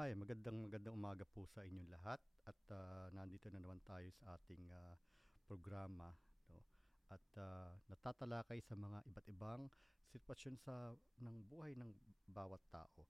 Hi, magandang magandang umaga po sa inyong lahat at ah, nandito na naman tayo sa ating ah, programa no. At ah, natatalakay sa mga iba't ibang sitwasyon sa ng buhay ng bawat tao.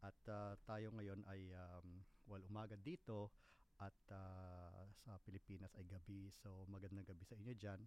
At ah, tayo ngayon ay um, well umaga dito at ah, sa Pilipinas ay gabi. So magandang gabi sa inyo diyan.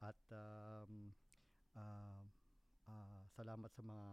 At um, ah, ah, salamat sa mga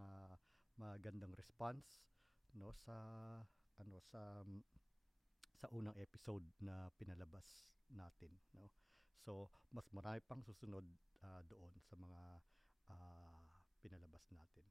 magandang response no sa ano sa sa unang episode na pinalabas natin no? So mas marami pang susunod ah, doon sa mga ah, pinalabas natin.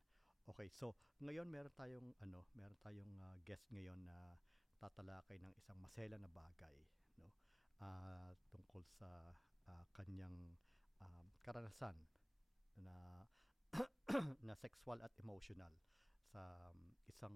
Okay so ngayon meron tayong ano meron tayong ah, guest ngayon na tatalakay ng isang masela na bagay no? Ah, tungkol sa ah, kanyang um, karanasan na na sexual at emotional sa um, isang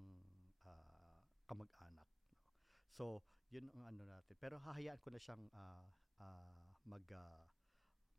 kamag-anak. So, yun ang ano natin. Pero hahayaan ko na siyang ah, ah, mag ah,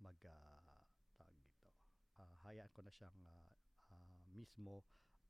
mag ah, tawag dito. Ah, hayaan ko na siyang ah, ah, mismo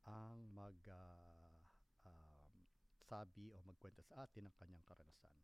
ang mag ah, um, sabi o magkwento sa atin ng kanyang karanasan.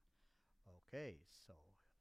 Okay, so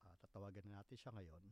ah, tatawagan na natin siya ngayon.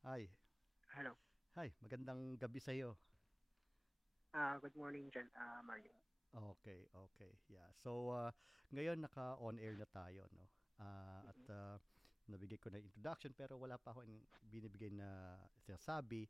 Hi. Hello. Hi, magandang gabi sa iyo. Ah, good morning dyan, ah, Mario. Okay, okay. Yeah. So uh, ngayon naka on air na tayo, no. Ah, at uh, nabigay ko na introduction pero wala pa ako binibigay na sinasabi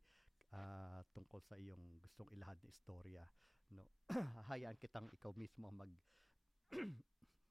ah, tungkol sa iyong gustong ilahad na istorya, no. Hayaan kitang ikaw mismo ang mag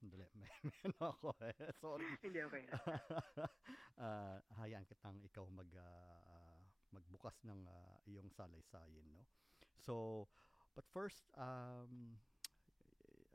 Dali, may, may ako eh. Sorry. Hindi, okay. Ah, hayaan kitang ikaw mag ah, magbukas ng ah, iyong salaysay, no. So, but first um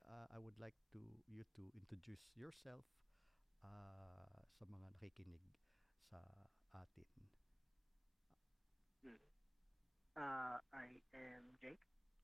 uh, I would like to you to introduce yourself ah, sa mga nakikinig sa atin. Ah, I am Jake.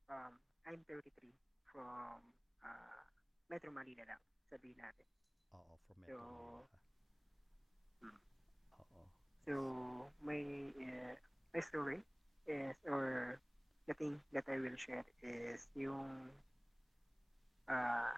Um, I'm 33 from ah, Metro Manila lang, sabihin natin. Oo, from Metro So, Manila. Mm. Oo. So, my, uh, my story is, or the thing that I will share is yung uh,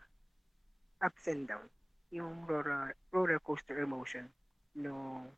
ups and down. Yung roller, roller coaster emotion nung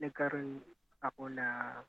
nagkaroon ako na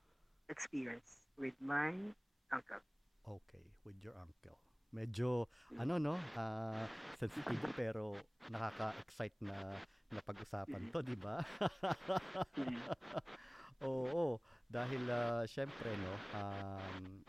experience with my uncle. Okay, with your uncle. Medyo ano no, ah sensitibo pero nakaka-excite na na pag-usapan 'to, 'di ba? Oo, dahil ah, syempre no, um,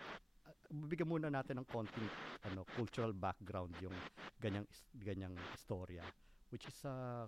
bibigyan muna natin ng konting ano, cultural background yung ganyang ganyang istorya which is ah,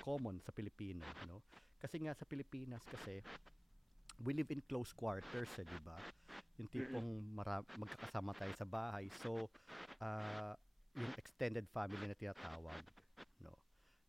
common sa Pilipino, no? Kasi nga sa Pilipinas kasi we live in close quarters, eh, 'di ba? Yung tipong mara- magkakasama tayo sa bahay. So, ah, yung extended family na tinatawag, no?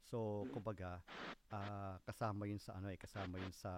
So, kumbaga, ah, kasama yun sa ano eh, kasama yun sa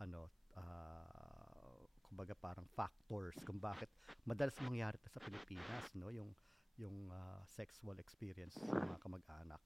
ano, ah, kumbaga parang factors kung bakit madalas mangyari sa Pilipinas, no? Yung yung ah, sexual experience sa mga kamag-anak,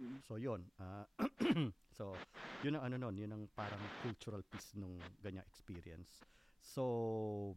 Mhm. So, yun. ah, so, yun ang ano nun, yun ang parang cultural piece nung ganyang experience. So,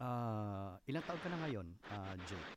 ah, ilang taon ka na ngayon, ah, Jake?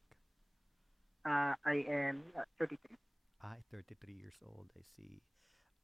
Uh, I am uh, 33. Ah, 33 years old, I see.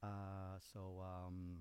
Ah, so, um,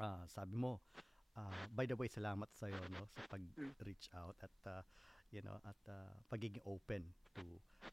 ah, sabi mo, ah, by the way, salamat sa iyo no, sa pag-reach out at, ah, you know, at ah, pagiging open to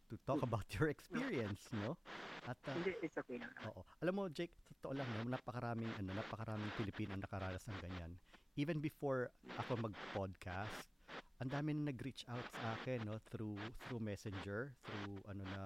to talk about your experience, no? At ah, Hindi, it's okay lang. Oo. Alam mo, Jake, totoo lang, no, napakaraming, ano, napakaraming Pilipino ang nakaranas ng ganyan. Even before ako mag-podcast, ang dami na nag-reach out sa akin, no, through, through messenger, through, ano na,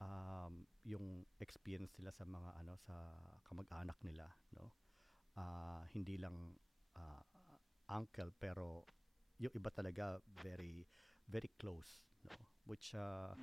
um, yung experience nila sa mga, ano, sa kamag-anak nila, no. Ah, hindi lang ah, uncle, pero yung iba talaga very, very close, no, which, ah,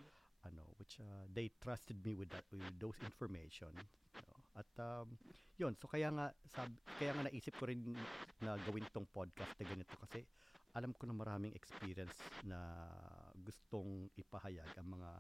ano which uh, they trusted me with that with those information no? at um, yun so kaya nga sab, kaya nga naisip ko rin na gawin tong podcast na ganito kasi alam ko na maraming experience na gustong ipahayag ang mga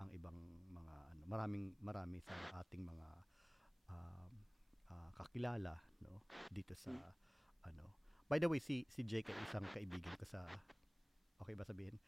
ang ibang mga ano maraming marami sa ating mga um, ah, kakilala no dito sa ano. By the way, si si Jake ay isang kaibigan ko sa okay ba sabihin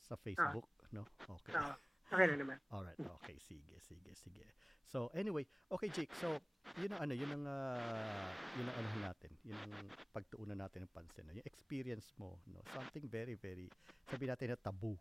sa Facebook, no? Okay. Oo. Okay na naman. Alright, okay, sige, sige, sige. So, anyway, okay Jake, so, yun ang ano, yun ang, ah, yun ang ano natin, yun ang pagtuunan natin ng pansin, no? yung experience mo, no? something very, very, sabi natin na tabu,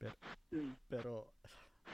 pero, Mm. pero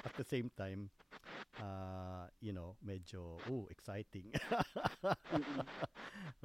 at the same time, uh, you know, medyo, ooh, exciting.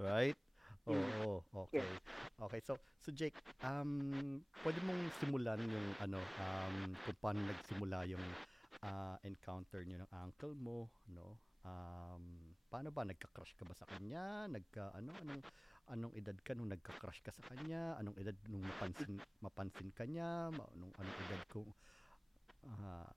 Right? Mm. Oo, okay. Okay, so so Jake, um pwede mong simulan yung ano um kung paano nagsimula yung ah, encounter niyo ng uncle mo, no? Um paano ba nagka-crush ka ba sa kanya? Nagka ano anong anong edad ka nung nagka-crush ka sa kanya? Anong edad nung mapansin mapansin ka niya? Ma- Anong anong edad kung ah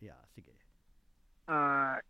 yeah, sige. Ah,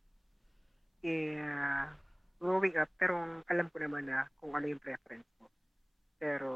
yeah, growing up, pero alam ko naman na kung ano yung preference ko. Pero,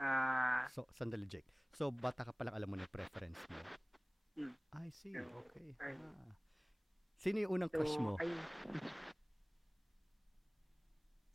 ah, So sandali Jake. So bata ka pa lang alam mo na yung preference mo. Mm. I see. So, Okay. ay- Ah. Sino yung unang so, crush mo? ay,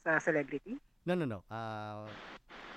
sa celebrity, No, no, no. Ah,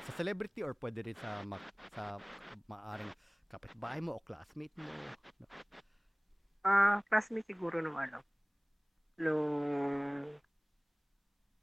sa celebrity or pwede rin sa ma- sa maaring kapitbahay mo o classmate mo. No. ah, classmate siguro nung ano, nung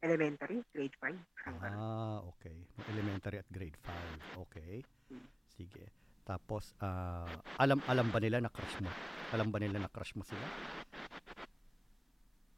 elementary, grade 5. parang ganun. Ah, okay. Elementary at grade 5. Okay. Mm. Sige. Tapos ah, alam alam ba nila na crush mo? Alam ba nila na crush mo sila?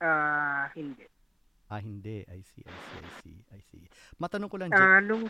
Ah, hindi. Ah, hindi. I see, I see, I see, I see. Matanong ko lang, Jake, Ah, nung,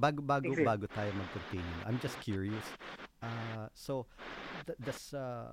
bago bago bago tayo mag-continue. I'm just curious. Uh, so th- does uh,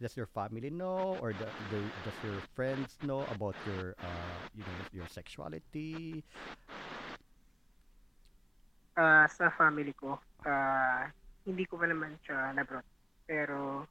does your family know or the, the, does your friends know about your uh, you know your sexuality? ah, sa family ko, ah, hindi ko pa naman siya nabrot. Pero,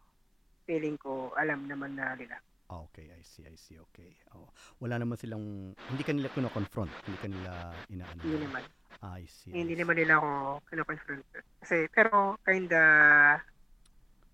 feeling ko, alam naman na nila. Ah, okay, I see, I see. Okay. Oh, wala naman silang hindi kanila kuno-confront, hindi kanila inaano. Hindi naman. Ah, I see. I Hindi see. naman nila ako kino-confront. Kasi, pero, kinda,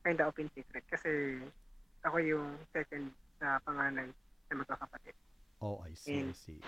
kinda open secret. Kasi, ako yung second sa panganay na magkakapatid. Oh, I see, I And- see.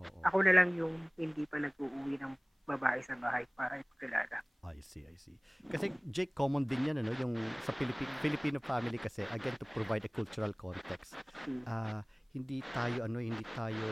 Oo. Ako na lang yung hindi pa nag-uuwi ng babae sa bahay para ipakilala. I see, I see. Kasi Jake, common din yan, ano, yung sa Philippi- Filipino family kasi, again, to provide a cultural context. Mm. Ah, hindi tayo, ano, hindi tayo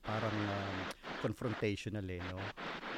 parang um, confrontational eh, no?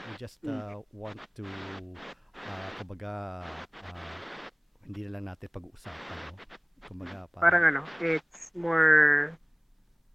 We just Mm. uh, want to, uh, kumbaga, ah, hindi na lang natin pag-uusapan, no? Kumbaga, Parang ano, it's more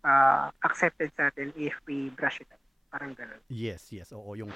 uh, accepted sa atin if we brush it up. Parang ganun. Yes, yes. Oo, yung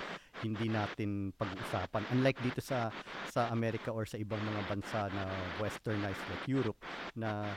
hindi natin pag-uusapan. Unlike dito sa sa Amerika or sa ibang mga bansa na westernized like Europe na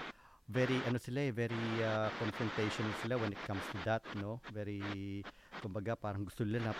very ano sila eh, very uh, confrontational sila when it comes to that, no? Very kumbaga parang gusto nila na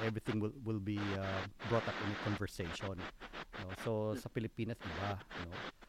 everything will will be uh, brought up in a conversation. No? So sa Pilipinas iba, no?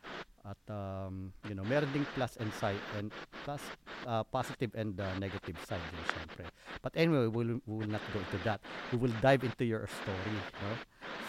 At um, you know, meron ding plus and side and plus uh, positive and uh, negative side din syempre. But anyway, we will, we will not go into that. We will dive into your story, no?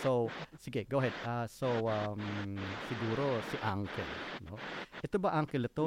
So, sige, go ahead. Ah, so, um, siguro si Uncle, no? Ito ba Uncle ito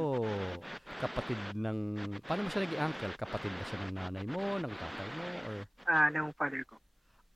kapatid ng paano mo siya naging uncle? Kapatid ba siya ng nanay mo, ng tatay mo or Ah, ng father ko.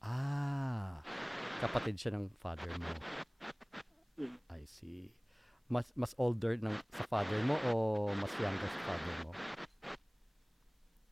ah, kapatid siya ng father mo. Mm. I see. Mas mas older ng sa father mo o mas younger sa father mo?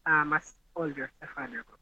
Ah, mas older sa father ko.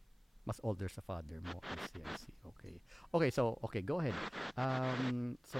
mas older sa father mo. I see, I see. Okay. Okay, so, okay, go ahead. Um, so,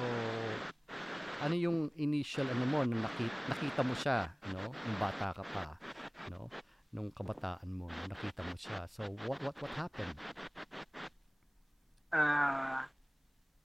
ano yung initial, ano mo, nung nakita, nakita mo siya, no? Nung bata ka pa, no? Nung kabataan mo, no? nakita mo siya. So, what, what, what happened? Ah,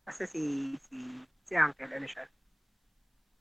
kasi si, si, si uncle, ano siya,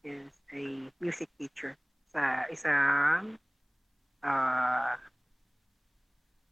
is a music teacher sa isang ah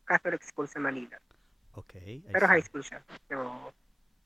Catholic school sa Manila. Okay. I Pero see. high school siya. So,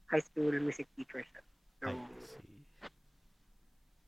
high school music teacher siya. So, I see.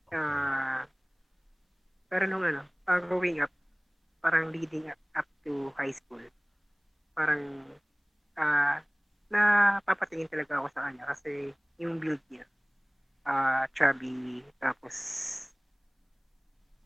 Okay. ah pero nung ano, ah, growing up, parang leading up, up to high school, parang ah napapatingin talaga ako sa kanya kasi yung build niya, ah chubby, tapos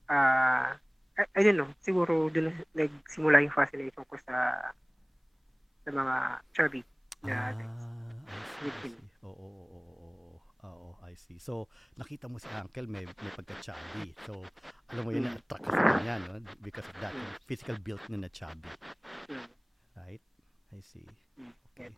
ah, I, I don't know, siguro doon nagsimula yung fascination ko sa sa mga chubby Ah, na I see, I see. Oo, oo, oo, oo, oo, I see. So, nakita mo si Uncle may, may pagka-chubby. So, alam mo yun, Mm. na-attract ka sa kanya, no? Because of that, yung physical build na chubby. Mm. Right? I see. Mm. Okay.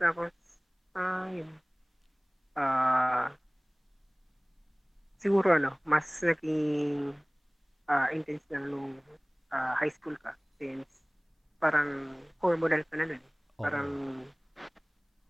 Tapos, ah, yun. Ah, siguro ano, mas naging ah, intense na nung ah, high school ka since parang hormonal ka na nun. Oo. Parang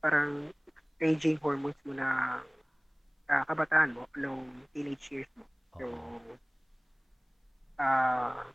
parang raging hormones mo na ah, kabataan mo nung teenage years mo. So, ah,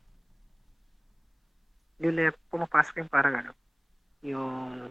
doon na pumapasok yung parang ano, yung,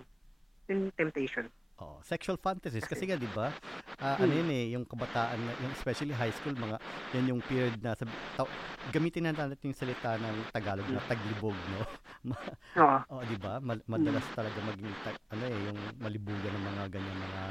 yung temptation. Oo. Sexual fantasies. Kasi nga, di ba? ah, ano Mm. yun eh, yung kabataan, yung especially high school, mga, yan yung period na, sabi, taw- gamitin na natin yung salita ng Tagalog na Mm. taglibog, no? Oo. Oo, di ba? Mal- madalas talaga maging ta- ano eh, yung malibugan ng mga ganyan mga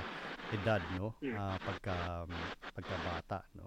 edad, no? Ah, pagka um, pagkabata, no?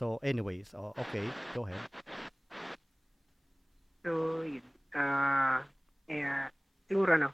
So, anyways, oh, okay, go ahead. So, yun. Ah, eh, siguro ano,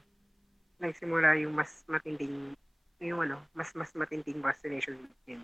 nagsimula yung mas matinding, yung ano, mas mas matinding fascination din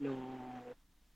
nung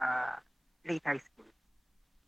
ah, late high school.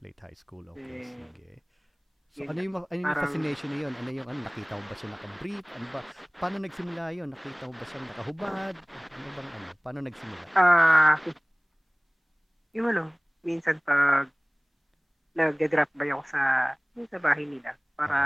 Late high school, okay, Eh, sige. So, yun ano yung, ano yung parang- fascination na yun? Ano yung, ano, nakita mo ba siya naka-brief? Ano ba? Paano nagsimula yun? Nakita mo ba siya nakahubad? Ano bang ano? Paano nagsimula? Ah, yung ano, minsan pag nagde-drop by ako sa yung sa bahay nila para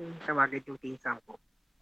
yung tawagan yung pinsan ko.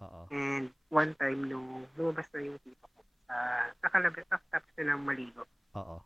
Oo. And one time nung lumabas na yung tito ko sa nakalabas tapos na ng maligo. Oo.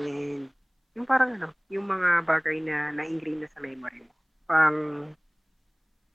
And yung parang ano, yung mga bagay na na-ingrain na sa memory mo. Pang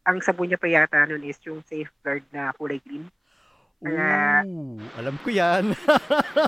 ang sabon niya pa yata nun is yung safeguard na kulay green. Ooh, alam ko yan.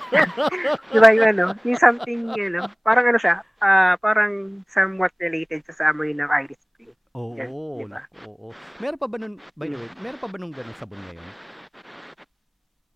Di ba yung ano? Yung something, you know, parang ano siya, ah parang somewhat related sa sa amoy ng iris spring. Oo, Yan, di ba? naku, oo. Meron pa ba nun, by the way, meron pa ba nung ganung sabon ngayon?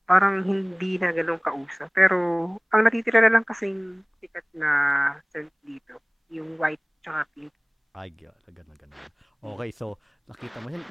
Parang hindi na ganun kausa. Pero ang natitira na lang kasing sikat na scent dito, yung white tsaka pink. Ay, ga- ganun, ganun. Okay, so, nakita mo yan.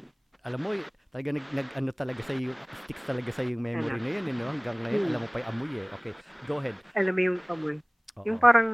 Alam mo, talaga nag, nag ano talaga sa iyo, sticks talaga sa yung memory Ano? na yun, eh, no? Hanggang ngayon, Hmm. alam mo pa yung amoy eh. Okay, go ahead. Alam mo yung amoy. Oo, Yung parang,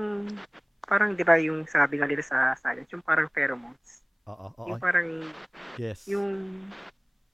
parang di ba yung sabi nga nila sa science, yung parang pheromones. oo, oo, Yung parang, yes. yung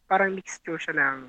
parang mixture siya ng,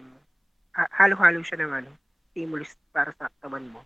ha- halo-halo siya ng ano, stimulus para sa katawan mo.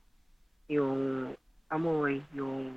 Yung amoy, yung,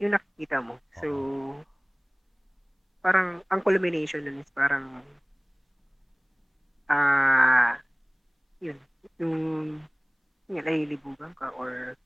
yung nakikita mo. So, parang, ang culmination nun is parang, ah, yun, yung, yun, nalilibugan ka or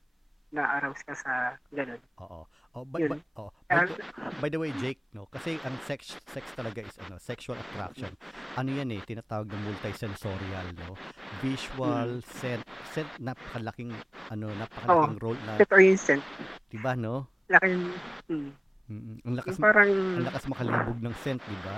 na-arouse ka sa ganun. Oo. Oh, by, by, oh, by, Ah, the, by the way, Jake, no, kasi ang sex sex talaga is ano, sexual attraction. Ano yan eh, tinatawag na multisensorial, no? Visual, scent, scent napakalaking ano, napakalaking role na, Totoo yung scent. 'di ba, no? Laking, mm, Mm, ang lakas yung parang, ang lakas makalibog ng scent, 'di ba?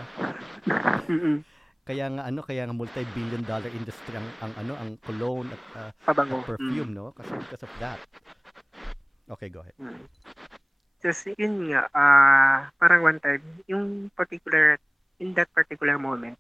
mm, Kaya nga ano, kaya nga multi-billion dollar industry ang, ang ano, ang cologne at, uh, pabango. at perfume, no? Kasi because of that. Okay, go ahead. Mm. Just, yun nga, ah parang one time, yung particular, in that particular moment,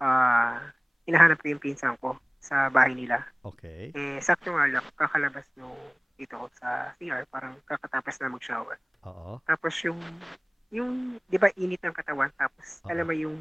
ah hinahanap ko yung pinsan ko sa bahay nila. Okay. Eh, sakto nga lang, kakalabas nung dito sa CR, parang kakatapos na mag-shower. Oo. Tapos yung, yung, di ba, init ng katawan, tapos, Oo. alam mo yung,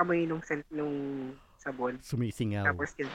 amoy nung scent nung sabon. Sumisingaw. Tapos yun,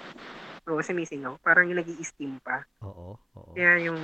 oo, sumisingaw. Parang yung nag steam pa. Oo. Oo. Kaya yung,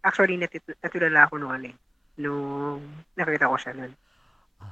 actually, natitu- natulala ako nung ano eh, nung nakita ko siya nun.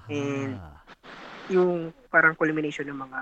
and- Ah. Yung parang culmination ng mga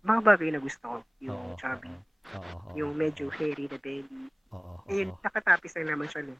mga bagay na gusto ko. Yung Oo, chubby, oo, oo, yung oo, medyo hairy na belly. Oo, oo, Eh, oo, nakatapis lang naman siya nun.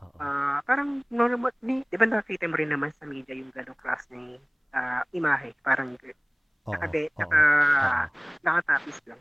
oo. Ah, parang normal, di, di ba nakita mo rin naman sa media yung ganong class ni ah, imahe, parang Oo, nakabe, oo, naka, oo. nakatapis lang.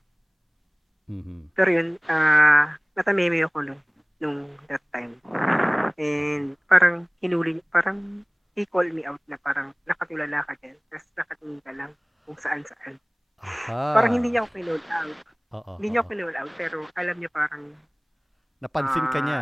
Mhm. Pero yun, ah, natameme ako nung, nung that time. And parang hinuli, parang he called me out na parang nakatulala ka dyan. Tapos nakatingin ka lang kung saan-saan. Aha. Parang hindi niya ako pinol out. Oo, Hindi niya oo. ako pinol out, pero alam niya parang, Napansin ka ah, niya.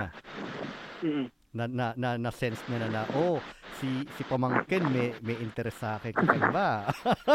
mm Na, na, na, na sense niya na na, oh, si, si pamangkin may, may interest sa akin kakaiba.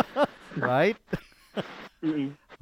right?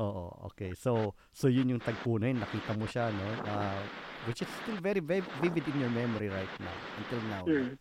Oo, okay. So, so yun yung tagpo na yun. Nakita mo siya, no? Uh, which is still very, very vivid in your memory right now. Until now. no? Mm.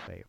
Okay.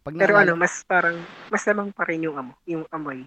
Pag Pero naalala- ano, mas parang, mas lamang pa rin yung, amo, yung amoy.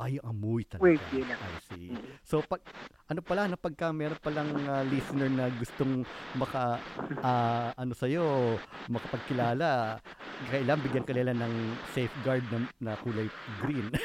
Ay, amoy talaga. Ah. I see. So, pag, ano pala, na pagka meron palang ah, listener na gustong maka, ah, ano sa'yo, makapagkilala, kailan bigyan ka nila ng safeguard na, na kulay green.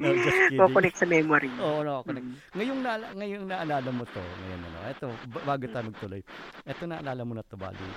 no, just kidding. Kukonek sa memory. Oo, no, connect. Mm. Ngayong, naala, ngayong naalala mo to, ngayon ano, eto, ba- bago tayo magtuloy, eto naalala mo na to, Bali.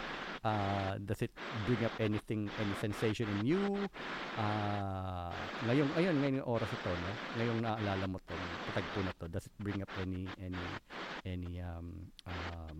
Ah, does it bring up anything, any sensation in you? Ah, ngayong, ayun, ngayong oras ito, no? Ngayong naalala mo to, patagpo na to, does it bring up any, any, any, um, um,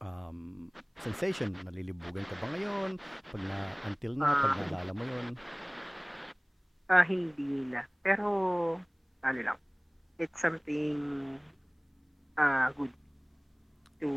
um, sensation? Nalilibugan ka ba ngayon? Pag na, until na, pag Ah. naalala mo yun? Ah, hindi na. Pero, ano lang, it's something ah good to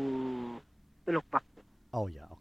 to look back. Oh, yeah.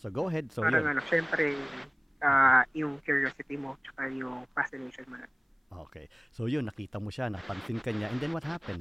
So, go ahead. So, Parang yun. ano, syempre, ah yung curiosity mo, tsaka yung fascination mo na. Okay. So yun, nakita mo siya, napansin ka niya, and then what happened?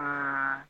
Ah,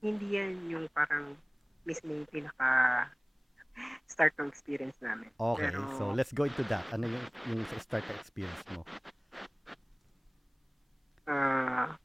hindi yan yung parang mismo yung pinaka start ng experience namin. Okay, Pero- so let's go into that. Ano yung, yung start na experience mo? Ah,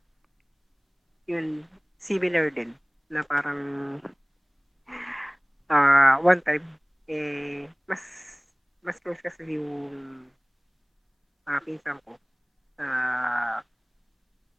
yun, similar din, na parang ah one time, eh, mas mas close kasi yung ah pinsan ko sa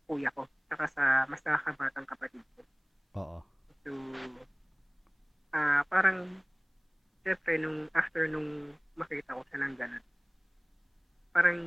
kuya ko, saka sa mas nakakabatang kapatid ko. Oo. So, ah parang, syempre, nung after nung makita ko siya ng ganun, parang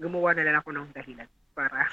gumawa na lang ako ng dahilan para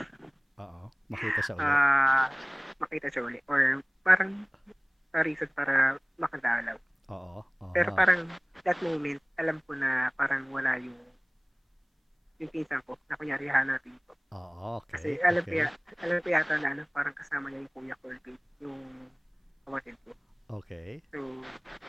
Oo. Makita siya ulit. ah makita siya uli. Or parang a reason para makadalaw. Oo. oo. Pero parang that moment, alam ko na parang wala yung yung pinsan ko na kunyari hanapin ko. Oo, okay. Kasi alam ko, okay. ya- alam ko yata na ano, parang kasama niya yung kuya ko yung kapatid ko. Okay. So,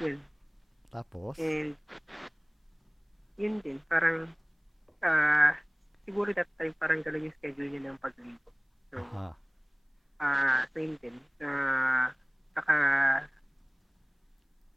yun. Tapos? And, yun din, parang, ah, siguro that time, parang gano'n yung schedule niya ng pagligo. So, ah, same din, na, kaka,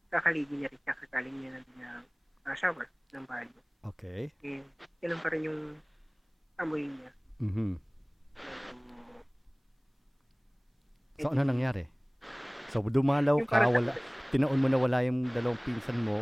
kakaligo niya rin, kakagaling niya ng uh, shower ng banyo. Okay. And, yun pa rin yung amoy niya. Mhm. So, So, ano nangyari? So, dumalaw ka, wala, tinaon mo na wala yung dalawang pinsan mo,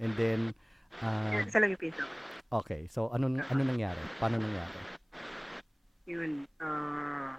and then, ah, isa lang yung pinsan ko. okay, so, ano, ano nangyari? Paano nangyari? Yun, ah,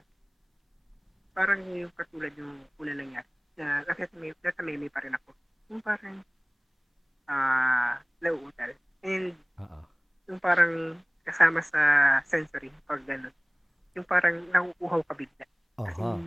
parang yung katulad yung una nangyari. Na, kasi may, nasa meme pa rin ako. Yung parang, ah, nauutal. And, Oo. yung parang kasama sa sensory, pag gano'n. Yung parang nauuhaw ka bigla. Kasi, Aha.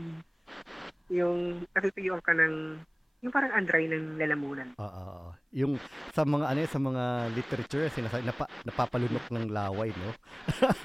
yung natutuyuan ka ng, yung parang andray ng lalamunan. Oo. oo. Yung sa mga ano sa mga literature sinasabi napa, napapalunok ng laway, no?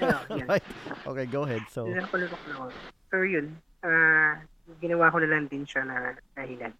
Yeah, right. Okay, go ahead. So, Yun ang palunok na ako. So, yun. ah ginawa ko na lang din siya na dahilan.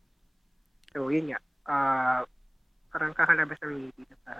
So, yun nga. Ah parang kakalabas namin dito sa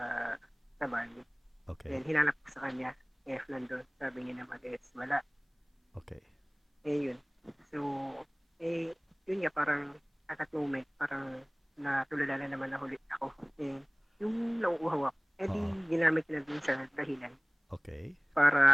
sa banyo. okay. Then, hinanap ko sa kanya if nandun. Sabi niya naman is wala. Okay. Eh, yun. So, eh, yun nga, parang at that moment, parang natulala na naman na huli ako. Eh, yung nauuhaw ako. Eh, di, Oo. ginamit na din siya dahilan Okay. para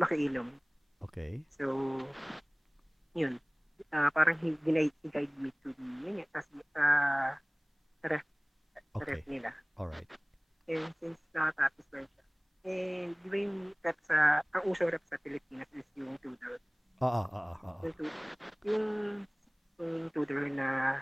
makainom. Okay. So, yun. Ah, parang he, ginay- he guide me to the, yun nga, sa, sa, sa ref, Okay. ref nila. All right. And since nakatapos ba siya. And di ba yung rep sa, ang uso rep sa Pilipinas is yung tudor. Oo, oo, oo. Yung, yung, yung tudor na,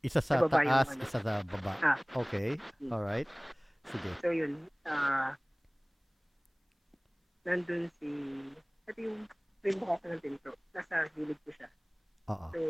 Isa sa Sa baba yung taas, ano. isa sa baba. Ah. Okay. Hmm. All right. Sige. so yun, ah, nandun si, ito yung, yung bukasan ng pinto, nasa gilid ko siya. Oo. So,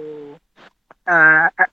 ah ah,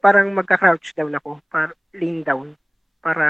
parang magka-crouch down ako, par lean down, para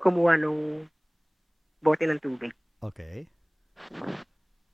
kumuha nung bote ng tubig. Okay.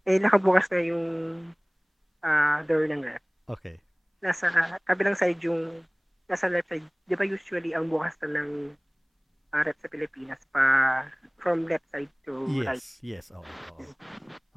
Eh, nakabukas na yung ah door ng ref. Okay. nasa kabilang side yung nasa left side. Di ba usually ang bukas na ng uh, sa Pilipinas pa from left side to right. Yes, yes. Oo. oo.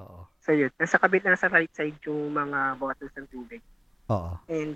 Oo. So yun, nasa kabit nasa right side yung mga bottles ng tubig. Oo. And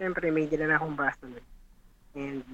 siyempre may dala na akong baso nun. And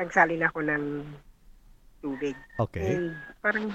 nagsali na ako ng tubig. Okay. And parang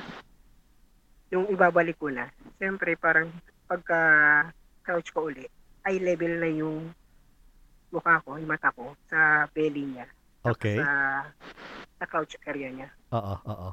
yung ibabalik ko na, siyempre parang pagka crouch ko uli, eye level na yung mukha ko, yung mata ko sa belly niya. Okay. Sa, sa crouch area niya. Oo, oo.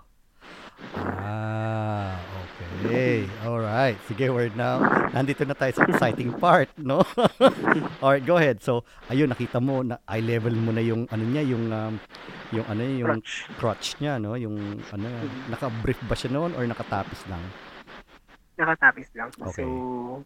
Ah, okay. All right. Sige, we're now nandito na tayo sa exciting part, no? All right, go ahead. So, ayun nakita mo na eye level mo na yung ano niya, yung um, yung ano yung Crotch. crotch niya, no? Yung ano, naka-brief ba siya noon or nakatapis lang? Nakatapis lang. Okay. So,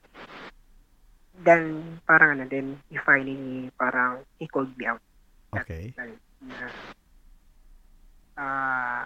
then, parang ano din, he finally, parang, he called me out. Okay. Like, na, ah,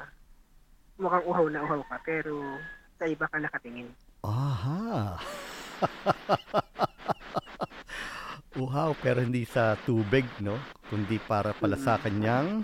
mukhang uhaw na uhaw ka, pero sa iba ka nakatingin. Aha. Uhaw, pero hindi sa tubig, no? Kundi para pala sa kanyang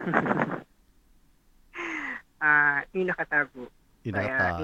Ah, yung nakatago. Kaya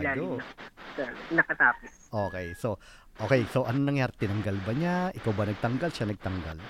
nakatapis. Okay, so okay, so ano nangyari? Tinanggal ba niya? Ikaw ba nagtanggal? Siya nagtanggal?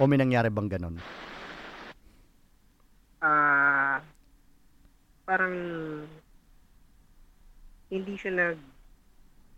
O may nangyari bang ganon? Ah, parang hindi siya nag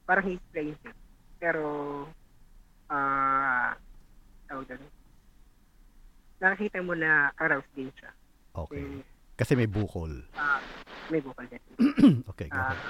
parang he's playing safe. Pero ah tawag doon. Nakikita mo na aroused din siya. Okay. And, Kasi may bukol. ah, may bukal din. okay, go Ah, ahead.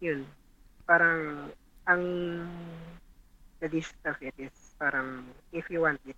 yun. Parang ang the dish of it is parang if you want it,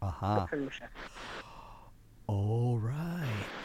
Aha. buksan mo siya. Alright.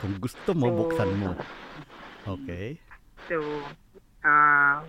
Kung gusto mo, So, buksan mo. Okay. So, ah,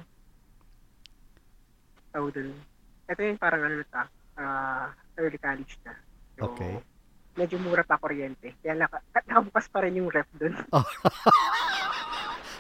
tawag dun. Ito yung parang ano na ta, ah, early college na. So, Okay. medyo mura pa kuryente. Kaya naka, nakabukas pa rin yung ref dun.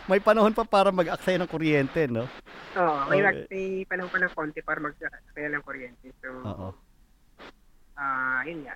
May panahon pa para mag-aksaya ng kuryente, no? Oo, may, Okay. may panahon pa ng konti para mag-kaya ng kuryente. So, Oo. ah, yun nga.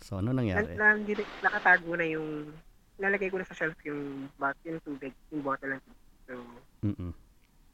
So, ano Na, nangyari? na, hindi- nakatago na yung, nalagay ko na sa shelf yung, bot, yung tubig, yung bottle ng tubig. So, Mm-mm.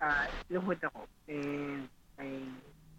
ah, lumuhod ako and I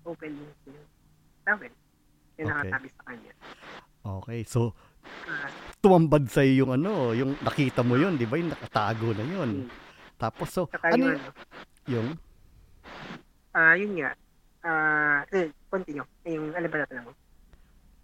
opened yung towel. Yung Okay. nakatabi sa kanya. Okay, so Ah, tumambad sa yung ano, yung nakita mo yun, 'di ba? Yung nakatago na yun. Hmm. Tapos so Saka ano yung, ano, yung ah, yun nga, ah, eh, continue. Eh, Yung, ano ba natin mo?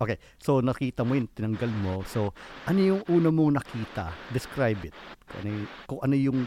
Okay, so nakita mo yun, tinanggal mo. So ano yung una mong nakita? Describe it. Kung ano, yung, kung ano yung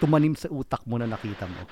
tumanim sa utak mo na nakita mo.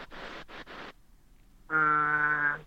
Ah,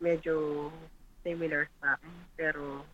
medyo similar sa akin, pero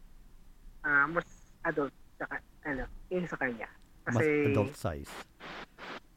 ah, mas adult saka, ano, yun sa kanya. Mas Kasi, adult size.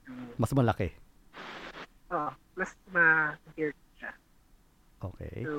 mm, Mas malaki. oo, mas ma-weird. Okay. So,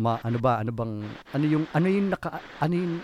Ma, ano ba? Ano bang ano yung ano yung naka ano yung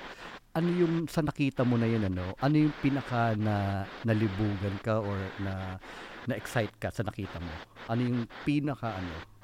ano yung sa nakita mo na yun ano? Ano yung pinaka na nalibugan ka or na na-excite ka sa nakita mo? Ano yung pinaka ano?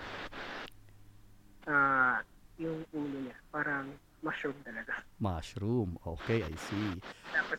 ah, yung ulo niya, parang mushroom talaga. Mushroom. Okay, I see. Tapos,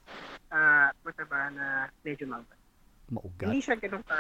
ah, mataba na medyo maugat. Maugat. Hindi siya ganun ka,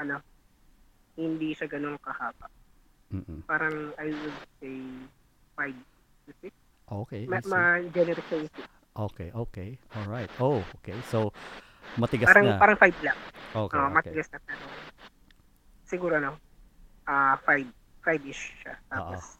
ano, hindi siya ganun kahaba. Mm-mm. Parang, I would say, 5 to 6. Okay, Ma, six. Okay, okay. All right. Oh, okay. So matigas Parang, na. parang 5 lang. Okay, Oo, okay. matigas na. Pero, siguro, ano, ah 5, 5-ish siya. Tapos,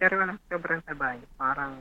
pero ano, sobrang taba niya. Parang,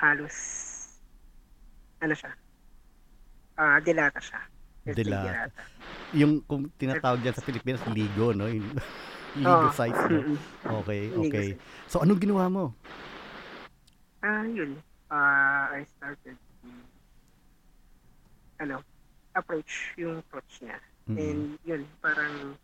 halos, ano siya, ah dilata siya. Say Dilata. Yung kung tinatawag dyan sa Pilipinas, ligo, no? Yung no? Mm-mm. Okay, okay. So anong ginawa mo? Ah, yun. Ah, I started to, ano, approach yung approach niya. Mm-mm. And yun, parang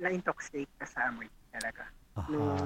na-intoxicate ka sa amoy talaga. Aha. Nung,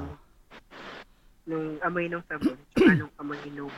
nung amoy ng sabon, tsaka nung amoy nung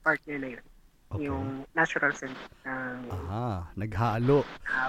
partner na yun. Okay. Yung natural scent ng Aha, naghalo. uh,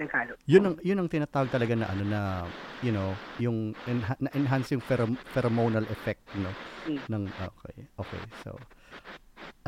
naghalo. Yun ang yun ang tinatawag talaga na ano na you know, yung enha- na-enhance yung pherom- pheromonal effect no Mm. ng okay. Okay. So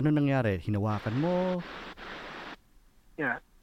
ano nangyari? Hinawakan mo?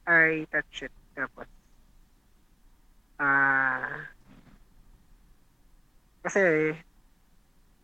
I touch it. Tapos, ah, kasi,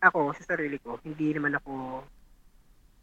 ako, sa sarili ko, hindi naman ako,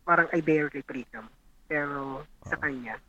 parang I barely precam. Pero, sa kanya,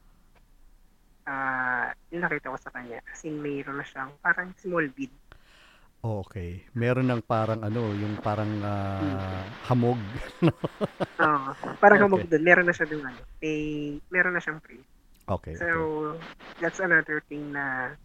yung nakita ko sa kanya, as in, mayroon na siyang parang small bead. Oh, okay. Meron ng parang ano, yung parang ah, hamog. Oo. parang Okay. hamog doon. Meron na siya doon, ano, may, meron na siyang pre. Okay. So, okay. that's another thing na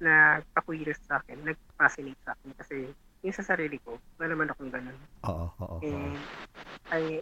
nagpa-curious sa akin, nag-fascinate sa akin kasi yung sa sarili ko, wala naman akong ganun. Oo, oo, oo. And I,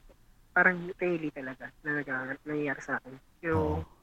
parang really talaga na nangyayari sa akin. Oo. So,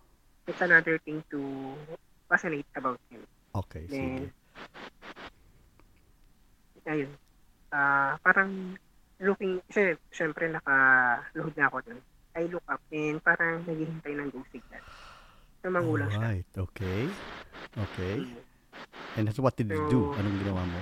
it's another thing to fascinate about him. Okay, sige. Then, ayun. Ah, parang looking, kasi syempre naka-load na ako dun. I look up and parang naghihintay ng go signal. So, magulang siya. Alright, okay. Okay. Mm. And that's what did you do? So- Anong ginawa mo?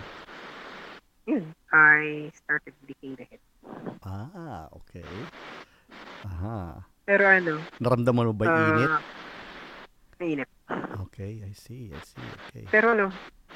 Yun, I started licking the head. Ah, okay. Aha. Pero ano, Naramdaman mo ba yung init? Mainit. Okay, I see, I see. Okay. Pero ano,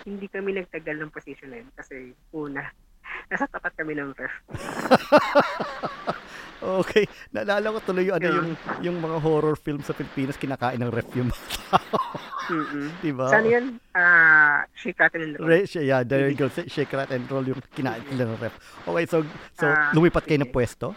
hindi kami nagtagal ng position na yun kasi una, nasa tapat kami ng ref. Okay, naalala ko tuloy yung ano yung yung mga horror film sa Pilipinas kinakain ng ref yung mga tao, Mm-mm. 'di ba? Saan yun? Ah, shake, rattle, and roll. Re, yeah, there you go. Sh- Shake, rat, and roll yung kinain nila ng ref. Okay, so so Ah, lumipat kayo ng sige. pwesto?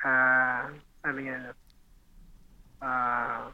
Ah, sabi niya, ano, ah,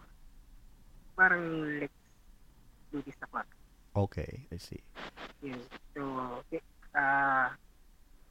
parang let's do this kwarto. Okay, I see. Yun. So, ah,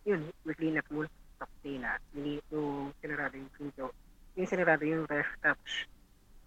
yun, weekly na muna sa kusina. Hindi ko sinarado yung pinto. Yung sinarado yung ref, tapos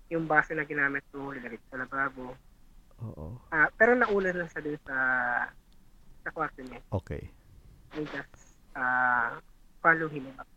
yung baso na ginamit ko, nilagay sa lababo. Oo. Ah, pero nauna lang sa dun sa sa kwarto niya. Okay. I just uh, follow him up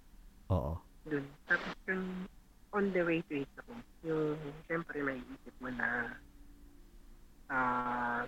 Oo. dun. Tapos yung on the way to his room, yung siyempre may isip mo na ah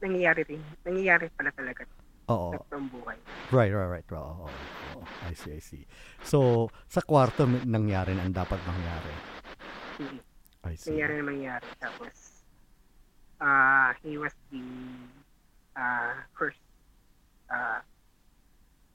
nangyayari rin. Nangyayari pala talaga Oo. sa totoong buhay. Right, right, right. Oo, oo, oo. I see, I see. So, sa kwarto nangyari na ang dapat mangyari. Mhm. I see. Nangyari na mangyari. Tapos, ah he was the ah first ah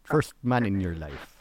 First man in your life.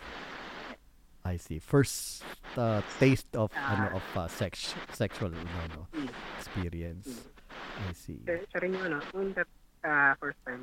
I see. First uh, taste of ano of uh, sex sexual ano, no, Mm. experience. Mm. I see. siya, rin yung ano, yung that ah first time,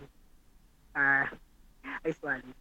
ah I swallowed.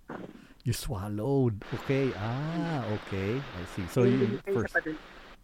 You swallowed. Okay. Ah, okay. I see. So Yung- you yung first dun,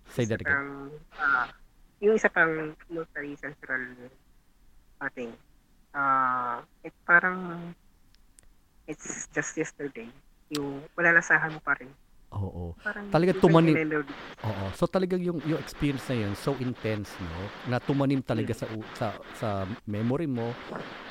say that again. pang, ah, yung isa pang multi-sensoral uh, thing. Ah, it parang it's just yesterday. Yung malalasahan mo pa rin. Oo. Parang Talaga tumanim-. Oo. So talagang yung yung experience na yun so intense, no? Na tumanim talaga Mm. sa sa sa memory mo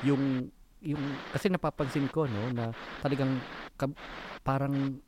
yung yung kasi napapansin ko no na talagang kab- parang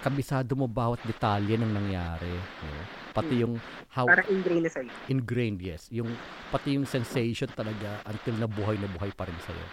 kabisado mo bawat detalye ng nangyari, no? Pati Mm. yung how Parang ingrained na sa'yo. ingrained, yes. Yung pati yung sensation talaga until na buhay na buhay pa rin sa'yo.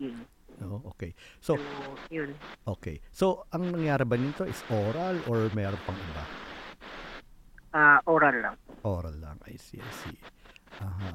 Mm. No? Okay. So, So, yun. okay. So, ang nangyari ba nito is oral or mayroon pang iba? Ah, oral lang. Oral lang. I see, I see. Aha.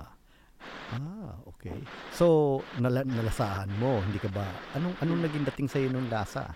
Ah, okay. So, nala- nalasahan mo, hindi ka ba, anong, anong naging dating sa'yo nung lasa?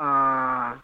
Ah,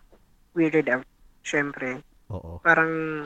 weirded out. Siyempre, Oo. parang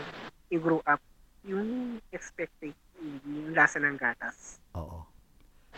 grew up yung expected yung lasa ng gatas. Oo.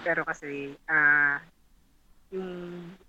Pero kasi, ah, yung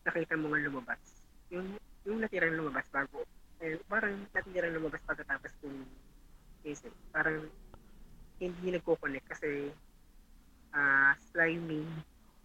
nakita mo nga lumabas, yung, yung natirang lumabas bago, eh, parang natirang lumabas pagkatapos yung isip. Parang hindi nagko-connect kasi ah, slimy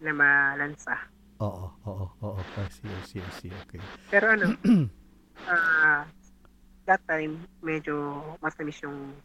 na malansa. Oo, oo, oo. I see, I see, I see. Okay. Pero ano, ah, that time, medyo matamis yung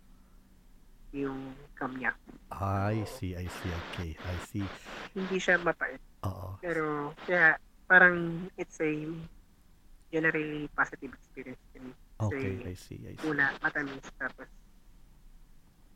yung niya. I see, I see. Okay, I see. Hindi siya mapait. Oo. Pero, kaya, parang it's a generally positive experience to me. Okay, I see, I see. una matamis tapos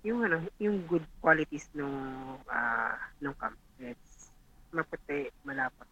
yung ano, yung good qualities nung ah nung camp. It's maputi, malapot,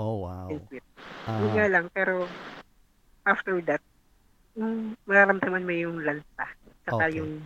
Oh, wow. and sweet. Yun Ah, nga lang, pero after that, yung mararamdaman mo yung lansa. Saka Okay. yung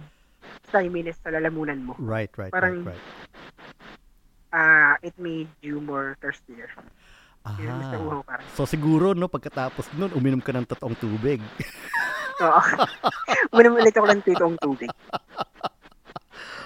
sliminess sa lalamunan mo. right, right, parang- right, right. Ah, it made you more thirstier. Parang. So siguro no pagkatapos nun uminom ka ng totoong tubig. Oo. Muna ulit ako ng tutong tubig.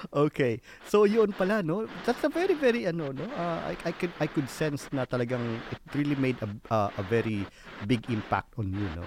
Okay. So yun pala no. That's a very very ano no. Uh, I I could I could sense na talagang it really made a uh, a very big impact on you no.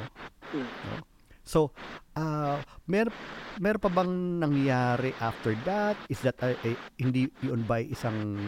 Hmm. no? So uh mer mer pa bang nangyari after that? Is that uh, eh, hindi yun by isang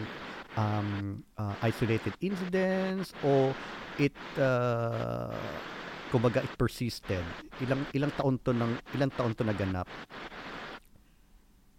um, uh, isolated incidents o it uh, kumbaga it persisted? Ilang ilang taon to ng ilang taon to naganap?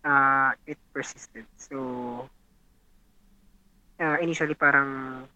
Ah, it persisted. So, ah, initially parang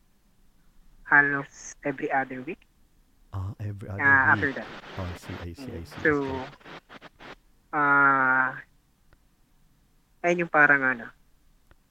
halos every other week Ah, every other ah, week. after that. Oh, I see, I see, I see. So, ah, ayun yung parang ano,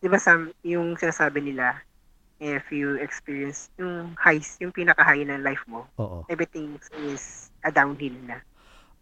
di ba Sam, yung sinasabi nila, if you experience yung highs, yung pinaka-high ng life mo, Oo. everything is a downhill na.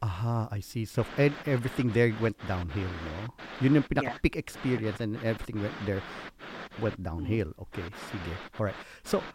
Aha, I see. So, and everything there went downhill, no? Yun yung pinaka-peak experience and everything went there went downhill. Okay, sige. Alright. So,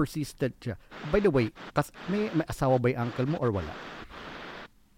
persisted siya. By the way, kas may, may asawa ba yung uncle mo or wala?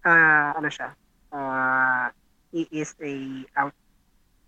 Ah, ano siya? Ah, he is a out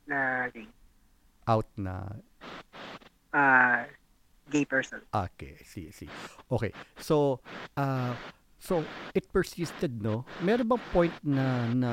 na gay. Out na Ah, gay person. Okay, see, see. Okay. So, uh, so it persisted, no? Meron bang point na na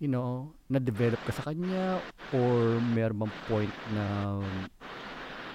you know, na-develop ka sa kanya or meron bang point na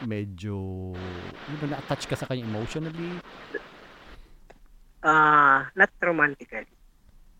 medyo you know, na-attach ka sa kanya emotionally? Ah, not romantically.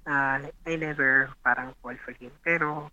Ah, I never parang fall for him. Pero,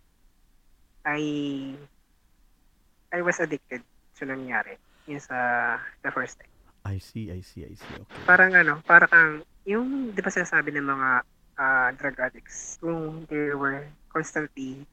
I, I was addicted sa nangyari. Yun sa the first time. I see, I see, I see. Okay. Parang ano, parang yung, di ba sinasabi ng mga ah, drug addicts, kung they were constantly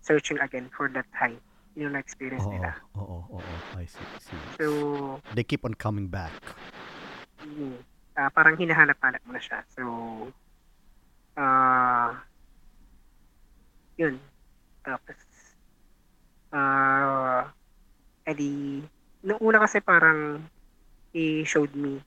searching again for that high, yung na-experience Oo, nila. oo, oo, oo. I see, I see. So, They keep on coming back. ah, parang hinahanap-hanap mo na siya. So, ah, yun. Tapos, ah, edi, nung una kasi parang, he showed me,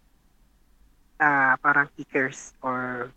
ah, parang he cares or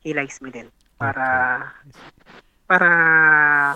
he likes me din. Para, see. para,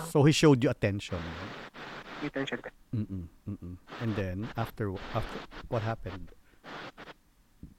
So he showed you attention. Attention ko. Mm-mm, mm-mm. And then after after what happened?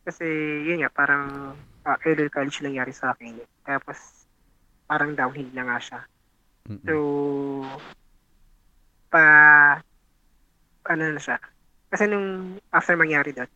Kasi, yun nga, parang, ah, early college nangyari sa akin. Tapos, parang downhill na nga siya. Mm-mm. So, pa, ano na siya. Kasi nung after mangyari doon,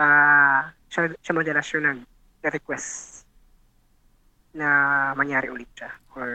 ah siya, siya madalas yung nag-request na mangyari ulit siya. Or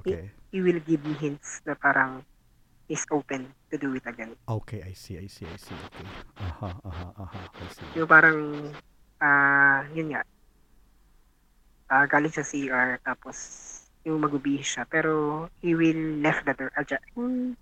okay. he will give me hints na parang he's open to do it again. Okay, I see, I see, I see. Okay. Aha, aha, aha. I see. Yung parang, ah yun nga, ah galing sa CR, tapos yung magbibihis siya. Pero he will left the door aja. Yung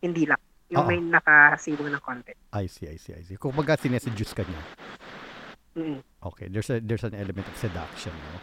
hindi lock. Yung Oo. may nakasiwang ng konti. I see, I see, I see. Kung baga sineseduce ka niya. Mm. Okay, there's a there's an element of seduction, no?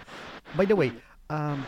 By the way, um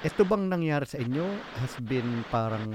ito bang nangyari sa inyo has been parang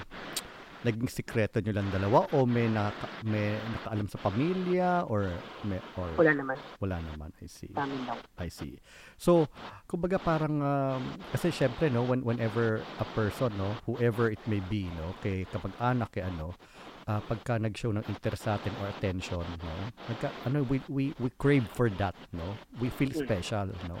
naging sikreto nyo lang dalawa o may naka, may nakaalam sa pamilya or may or Wala naman. wala naman I see amin lang. I see. So, kumbaga parang um, kasi syempre no when whenever a person no whoever it may be no kay kapag anak kay ano ah, pagka nag-show ng interest sa atin or attention no nagka, ano we, we we crave for that no we feel Mm. special no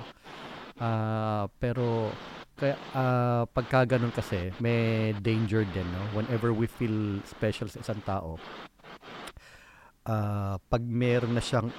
Ah, pero kaya ah, pagka ganun kasi may danger din no? Whenever we feel special sa isang tao ah, pag meron na siyang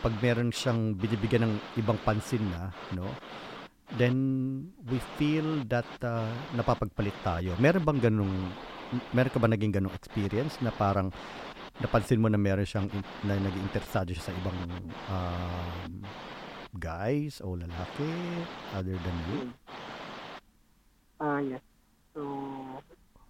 pag meron siyang binibigyan ng ibang pansin na no? Then we feel that ah, napapagpalit tayo. Meron bang ganung meron ka ba naging ganung experience na parang napansin mo na meron siyang na naging interesado siya sa ibang um, guys o lalaki other than you? Ah, yes. So,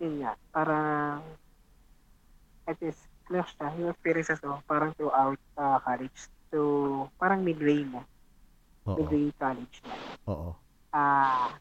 yun nga. Parang, at least, close siya. Yung experiences ko, parang throughout uh, college. So, parang midway na. Oo. Midway college na. Oo. Ah,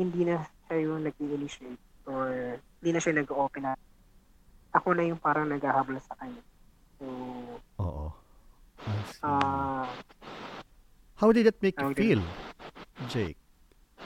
hindi na siya yung nag-initiate or hindi na siya nag-open up. Ako na yung parang naghahabol sa kanya. So, Oo. Ah, How did that make you feel, Jake?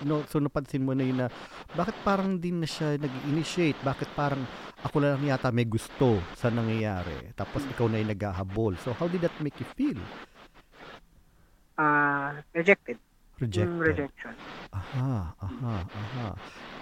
No, so napansin mo na yun na bakit parang din na siya nag-initiate? Bakit parang ako lang yata may gusto sa nangyayari tapos ikaw na yung naghahabol. So how did that make you feel? ah, rejected. Rejected. Yung rejection. Aha, aha, aha.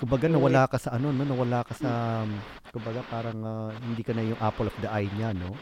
Kumbaga nawala ka sa ano, no? Nawala ka sa um, kumbaga parang ah, hindi ka na yung apple of the eye niya, no?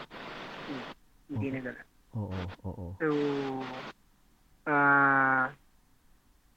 Hindi Oo. na gano'n. Oo, oo. So, ah,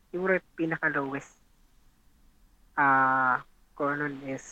siguro yung pinaka-lowest ah, ko nun is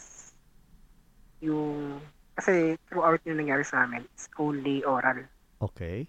yung, kasi throughout yung nangyari sa amin, it's only oral. Okay.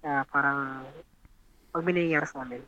Ah, parang, pag may nangyayari sa amin,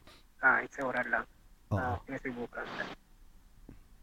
ah, it's oral lang. Oo. uh, pinasubukan.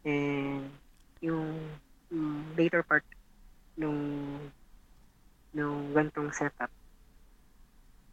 And yung, yung later part nung nung gantong setup,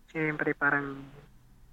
syempre parang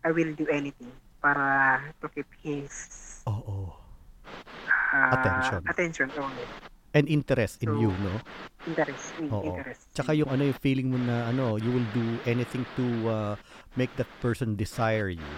I will do anything para to keep his Oo. uh, Attention. attention only. And interest in So, you, no? Interest. in- Oo. interest. Tsaka yung ano yung feeling mo na ano, you will do anything to uh, make that person desire you.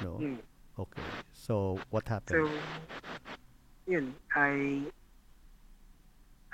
No? Hmm. Okay. So, what So, happened? yun, I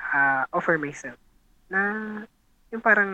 uh, offer myself na yung parang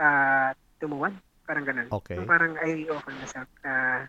uh, tumuwan, parang ganun. Okay. Yung parang I offer myself na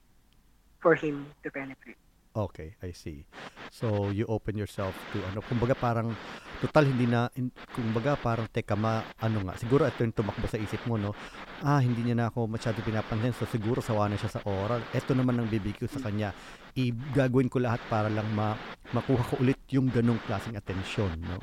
for him to penetrate. Okay, I see. So, you open yourself to ano, kumbaga parang total hindi na in, kumbaga parang teka ma ano nga, siguro ito yung tumakbo sa isip mo no. Ah, hindi niya na ako masyado pinapansin. So siguro sawa na siya sa oral. Ito naman ang bibigay ko sa kanya. I gagawin ko lahat para lang ma makuha ko ulit yung ganong klaseng atensyon, no?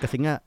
Kasi nga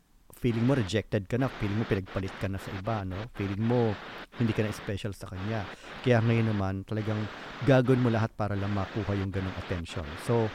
feeling mo rejected ka na, feeling mo pinagpalit ka na sa iba, no? Feeling mo hindi ka na special sa kanya. Kaya ngayon naman, talagang gagawin mo lahat para lang makuha yung ganong attention. So,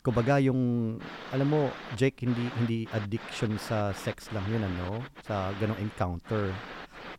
kumbaga yung, alam mo, Jake, hindi hindi addiction sa sex lang yun, ano? Sa ganong encounter.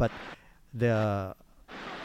But, the,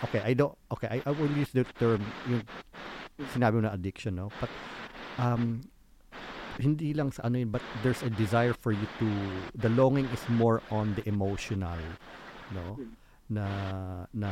okay, I don't, okay, I, I will use the term, yung sinabi mo na addiction, no? But, um, hindi lang sa ano yun, but there's a desire for you to, the longing is more on the emotional, no? Na, na,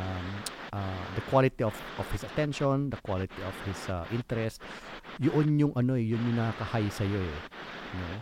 uh, the quality of, of his attention, the quality of his uh, interest, yun yung ano eh, yun yung nakaka-high sa'yo eh, no?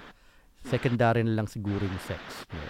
Secondary na lang siguro yung sex, no?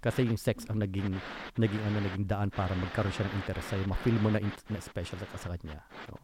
Kasi yung sex ang naging, naging ano, naging daan para magkaroon siya ng interest sa'yo, ma-feel mo na, na special ka sa kanya, no?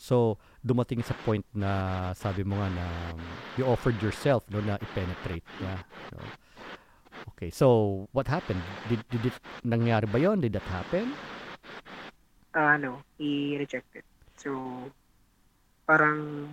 So, dumating sa point na sabi mo nga na um, you offered yourself no na i-penetrate niya no? okay so what happened did, did it nangyari ba yon did that happen Uh, ano, he rejected. So, parang,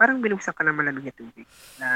parang binuksan ka ng malamig na tubig na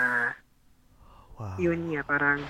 wow yun nga, parang,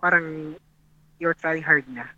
parang you're trying hard na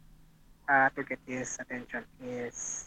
uh, to get his attention, his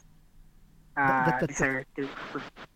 uh, That- that- that- desire to,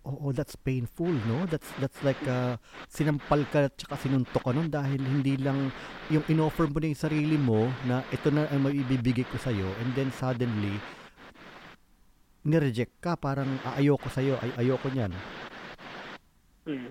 Oo, that's painful, no? That's that's like uh, sinampal ka at saka sinuntok ka nun dahil hindi lang yung inoffer mo na yung sarili mo na ito na ang maibibigay ko sa'yo and then suddenly nireject ka parang "Ah, ayoko sa'yo, ay ayoko niyan. Hmm.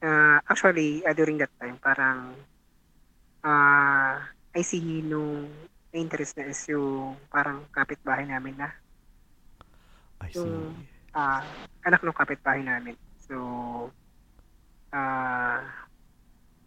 Uh, actually, uh, during that time, parang uh, I see nung interest na is yung parang kapitbahay namin na I see. Yung- ah anak ng kapitbahay namin. So, ah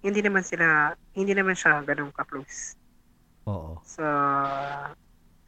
hindi naman sila, hindi naman siya ganun ka-close Oo. sa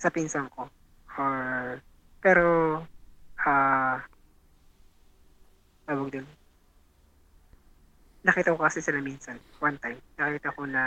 sa pinsan ko. Or, pero, ah tawag dun. Nakita ko kasi sila minsan, one time. Nakita ko na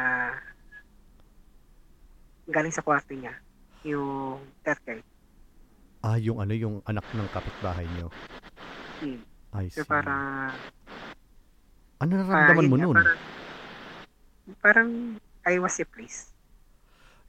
galing sa kwarto niya, yung that guy. Ah, yung ano, yung anak ng kapitbahay niyo. Hmm. I see. So, parang, ano nararamdaman yun mo nun? Parang, parang I was replaced.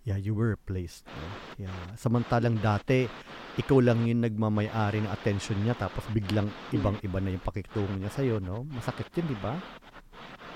Yeah, you were replaced. No? Yeah. Samantalang dati, ikaw lang yung nagmamayari ng attention niya tapos biglang ibang-iba na yung pakikitungo niya sa'yo, no? Masakit yun, di ba?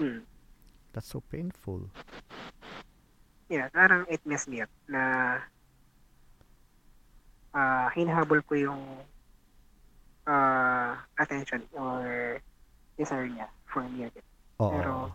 Hmm. That's so painful. Yeah, parang it messed me up na ah hinahabol ko yung ah attention or desire niya for me again. Oo. Pero-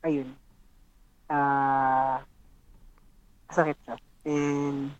Ayun. Ah sakit siya. And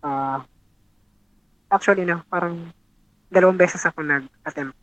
ah actually no, parang dalawang beses ako nag-attempt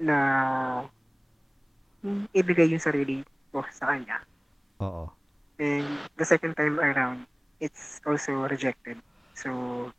na ibigay yung sarili ko sa kanya. Oo. And the second time around, it's also rejected. So,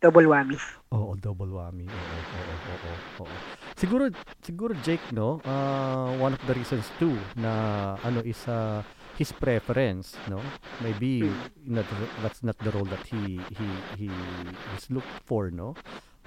double whammy. Oo, double whammy. Oo, oo, oo, oo. Siguro, siguro Jake, no, uh, one of the reasons too na ano is uh, his preference, no? Maybe not, that's not the role that he he he is looked for, no?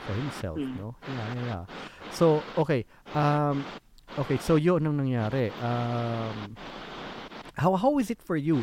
For himself, Mm. no? Yeah, yeah, yeah. So, okay. Um, okay, so yun ang nangyari. Um, how how is it for you?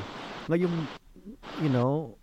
Ngayong, you know,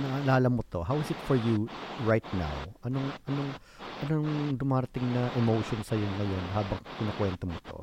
naalala mo to, how is it for you right now? Anong, anong, anong dumarating na emotion sa iyo ngayon habang kinukwento mo to?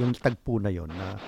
Yung tagpo na yon na,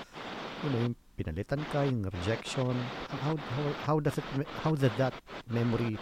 you know, yung pinalitan ka, yung rejection, how, how, how does it, how does that memory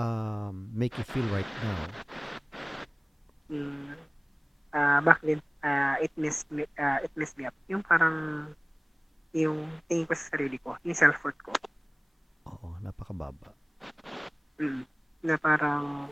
um, make you feel right now? Mm, ah back then, ah it messed me, ah, it messed me up. Yung parang, yung tingin ko sa sarili ko, yung self-worth ko. Oo, napakababa. Mm, na parang,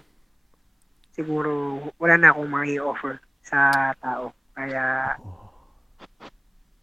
siguro, wala na akong may offer sa tao. Kaya, Oo.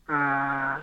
ah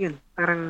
yun, parang,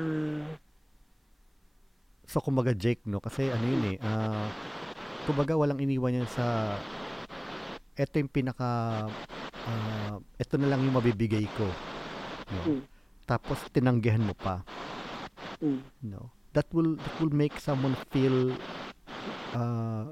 So, kumbaga, Jake, no? Kasi ano yun eh, ah, kumbaga, walang iniwan yan sa, eto yung pinaka, ah, eto na lang yung mabibigay ko. No? Mm. Tapos, tinanggihan mo pa. mm, No? That will, that will make someone feel, uh,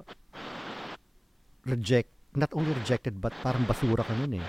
reject, not only rejected, but parang basura ka nun eh.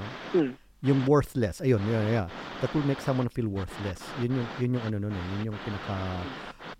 No? mm, Yung worthless, ayun, yun, yeah. That will make someone feel worthless. Yun yung, yun yung ano nun eh, yun yung pinaka,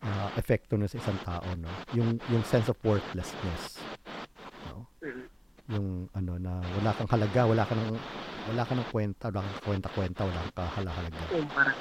uh, epekto nun sa isang tao, no? Yung, yung sense of worthlessness. No? mm, Yung ano na wala kang halaga, wala ka ng wala ka ng kwenta, wala kang kwenta-kwenta, wala kang kahalaga. yung parang,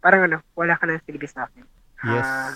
parang ano, wala ka nang silbi sa akin. Yes. Ah,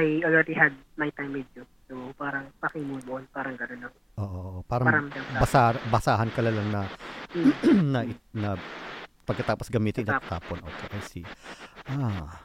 I already had my time with you. So, parang paki-move on, parang gano'n ako. Oo, parang Parang sa basa, basahan ka lang na Mm, na, na pagkatapos gamitin at tapon. Okay, I see. Ah.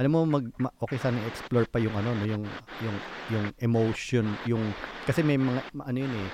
Alam mo mag ma- okay sana explore pa yung ano no yung yung yung emotion yung kasi may mga ano yun eh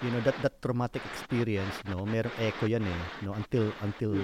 you know that that traumatic experience no merong echo yan eh no until until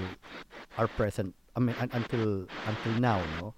our present I mean un- until until now no.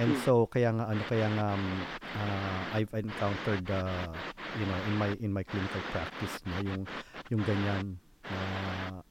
And Mm. so kaya nga ano kaya nga um, uh, I've encountered uh, you know in my in my clinical practice no yung yung ganyan na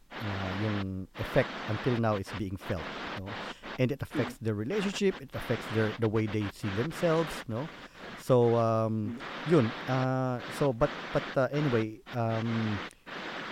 na yung effect until now is being felt no. And it affects their relationship it affects their the way they see themselves no so um yun uh, so but but uh, anyway um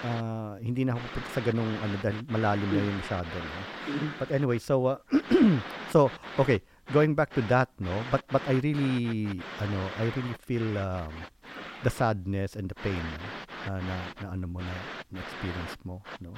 uh, hindi na ako sa ganung ano dahil malalim na yun masyado no? But anyway, so uh, so okay, going back to that, no. But but I really ano, I really feel um, the sadness and the pain uh, na na ano mo na, na experience mo, no.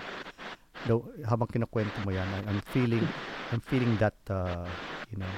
Though, habang kinukwento mo yan, I'm feeling I'm feeling that uh, you know.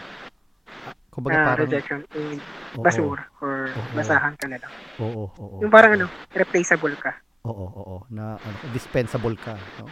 Kumbaga ah, parang rejection, yung oo, basura, or Oo. basahan ka na lang. Oo, oo, Yung parang ano, replaceable ka. Oo, oo, na ano, dispensable ka, no?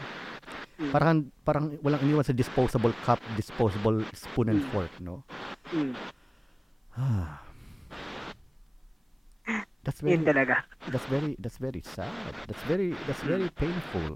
Mm, Parang parang walang iniwan sa disposable cup, disposable spoon and Mm. fork, no? mm, Ah. That's very yun talaga. that's very that's very sad. That's very that's very painful.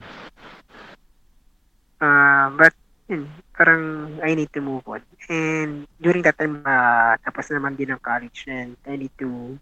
Ah, but, yun, parang I need to move on. And during that time, ah, tapos naman din ng college and I need to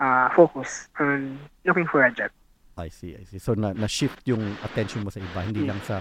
ah focus on looking for a job. I see, I see. So na, na shift yung attention mo sa iba, hindi lang sa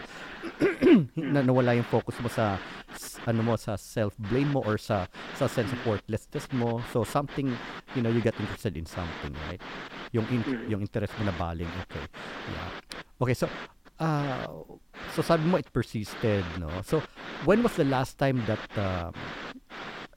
na nawala yung focus mo sa ano mo sa self-blame mo or sa sa sense of worthlessness mo. So something, you know, you get interested in something, right? Yung in, yung interest mo na baling. Okay. Yeah. Okay, so uh, so sabi mo it persisted, no? So, when was the last time that, um,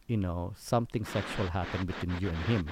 you know, something sexual happened between you and him?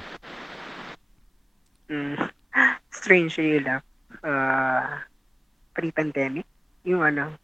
Mm, strangely enough, uh, pre-pandemic, yung ano,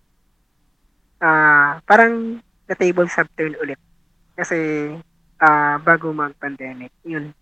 ah parang the tables have turned ulit. Kasi ah bago mag-pandemic, yun,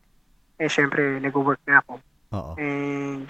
eh syempre nag-work na ako. Oo. And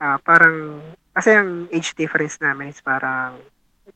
ah parang, kasi ang age difference namin is parang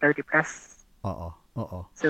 30 plus. Oo. Oo. So,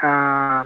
ah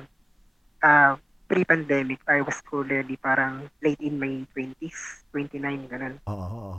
ah pre-pandemic, I was already parang late in my 20s, 29, ganun. Oo. Oo.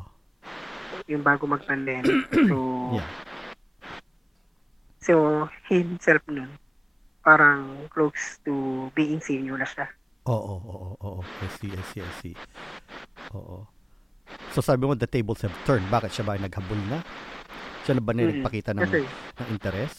Yung bago mag-pandemic. So, Yeah. so himself nun, parang close to being senior na siya. Oo. Oo. Oo. I see. I see. I see. Oo. So sabi mo the tables have turned. Bakit siya ba ay naghabol na? Siya na ba na nagpakita ng, Kasi, ng interest?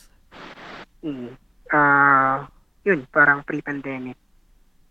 mm, ah yun, parang pre-pandemic.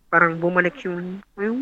Parang bumalik yung, yung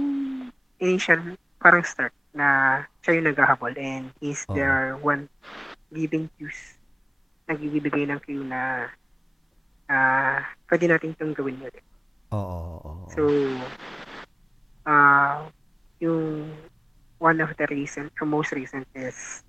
initial, parang start na siya yung naghahabol and he's Oo. there one giving cues. Nagbibigay ng cue na ah pwede natin itong gawin ulit. Oo. Oo. oo. So, ah yung one of the recent, or most recent is,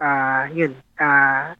ah yun, ah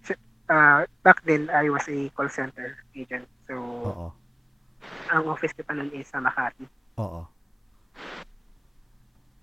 uh, back then I was a call center agent. So, Oo. ang office ko pa nun is sa Makati. Oo.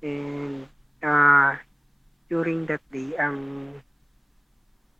And, ah during that day, ang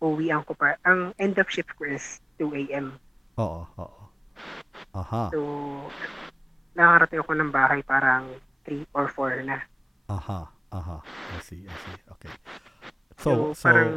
uwian ko pa, ang end of shift ko is 2 a.m. Oo. Oo. Aha. So, nakakarating ako ng bahay parang 3 or 4 na. Aha. Aha. I see. I see. Okay. So, So, so, parang,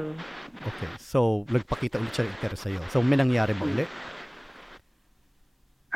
okay. So, nagpakita ulit siya ng interest sa'yo. So, may nangyari ba ulit?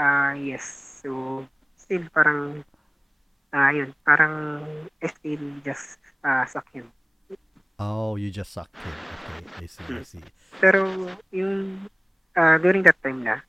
ah yes. So, still parang, ah yun, parang still just uh, suck him. Oh, you just sucked him. Okay. I see. I see. Pero, yung, ah during that time na,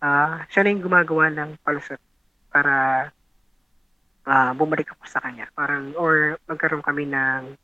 ah siya na yung gumagawa ng palusot para ah bumalik ako sa kanya. Parang, or magkaroon kami ng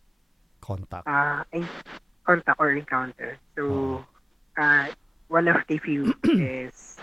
Contact. ah en- contact or encounter. So, ah one of the few is,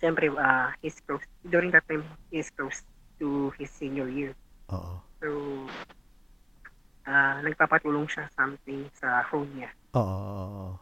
siyempre, ah he's close, during that time, he's close to his senior year. Oo. So, ah nagpapatulong siya something sa phone niya. Oo.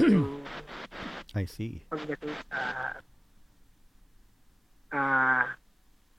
So, I see. pagdating sa ah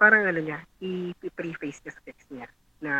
parang ano niya, i-preface niya sa text niya na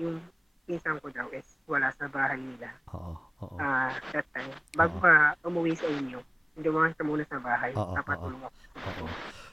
yung pinsan ko daw is wala sa bahay nila. Oo. Oo. Ah, that time, bago Oo. ka umuwi sa inyo, dumaan ka muna sa bahay, Oo, papatulong ako. Oo.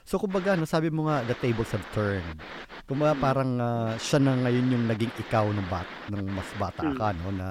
So kumbaga, no, sabi mo nga the tables have turned. Kumbaga Mm. parang ah, siya na ngayon yung naging ikaw ng bat ng mas bata Mm. ka no na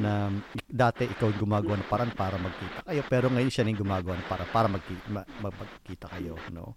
na dati ikaw yung gumagawa ng paraan para magkita kayo pero ngayon siya na yung gumagawa ng para para magki, ma, ma- magkita kayo no.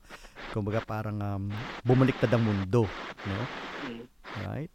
Kumbaga parang um, bumaliktad ang mundo no. Mm. Right?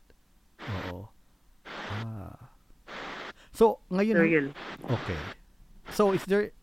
Oo. Ah. So, ngayon So yun, Okay. So is there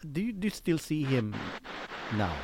do you, do you still see him now?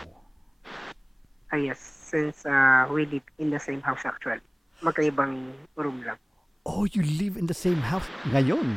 ah yes, since ah we live in the same house actually. Magkaibang room lang. Oh, you live in the same house ngayon.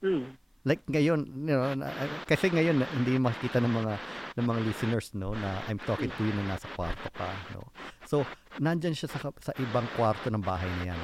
Mm. Like ngayon, you know, na- kasi ngayon hindi makita ng mga ng mga listeners no na I'm talking to you na nasa kwarto ka, no. So, nandyan siya sa sa ibang kwarto ng bahay niya.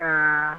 Ah,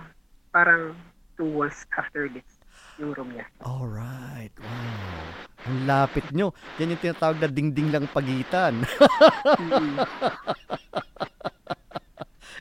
parang two walls after this, yung room niya. All right. Wow. Ang lapit nyo. Yan yung tinatawag na dingding lang pagitan. Mm.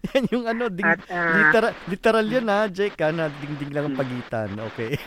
yan yung ano, ding, At ah, literal, literal yun ha, Jake, ha, na dingding lang ang pagitan. Okay.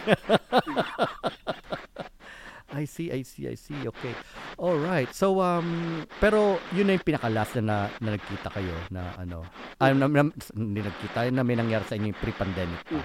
I see, I see, I see. Okay. All right. So um pero yun na yung pinaka-last na, na, na nagkita kayo na ano. Ah, na, na, hindi nagkita, na may nangyari sa inyo yung pre-pandemic pa.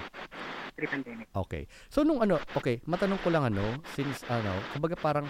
pre-pandemic. Okay. So nung ano, okay, matanong ko lang ano, since ano, kumbaga parang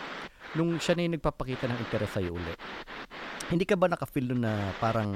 nung siya na yung nagpapakita ng interest sa'yo ulit, hindi ka ba naka-feel na parang,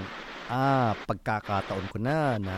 ah, pagkakataon ko na, na,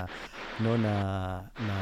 no, na, na,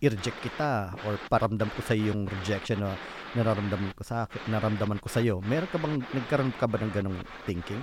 i-reject kita, or paramdam ko sa yung rejection na nararamdaman ko sa akin, naramdaman ko sa iyo. Meron ka bang, nagkaroon ka ba ng ganong thinking?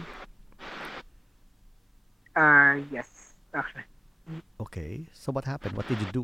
Ah, yes, actually. Okay. So what happened? What did you do?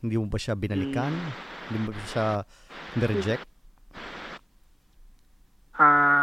Hindi mo ba siya binalikan? Hindi mo ba siya nireject? Ah,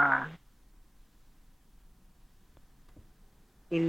in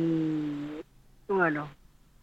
yung ano,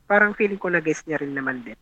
parang feeling ko na-guess niya rin naman din.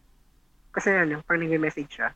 Kasi ano, pag nag-message siya,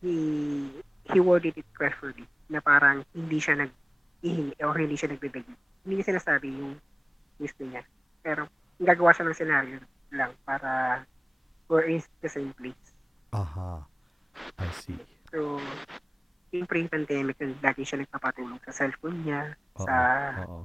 he, he worded it carefully na parang hindi siya nag ihingi or hindi siya nagbibig. Hindi niya sinasabi yung gusto niya. Pero gagawa siya ng scenario lang para we're in the same place. Aha. I see. So, yung pre-pandemic, lagi siya nagpapatulong sa cellphone niya, Oo. sa, Oo.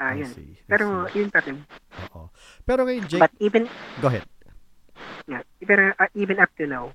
Ah, I yun. see. Pero, see. yun pa rin. Oo. Pero ngayon, Jake, But even, go ahead. yeah, pero uh, even up to now,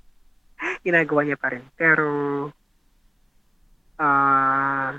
ginagawa niya pa rin. Pero, ah,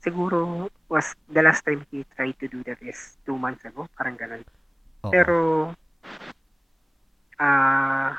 siguro was the last time he tried to do that is two months ago, parang ganun. Oo. Pero, ah,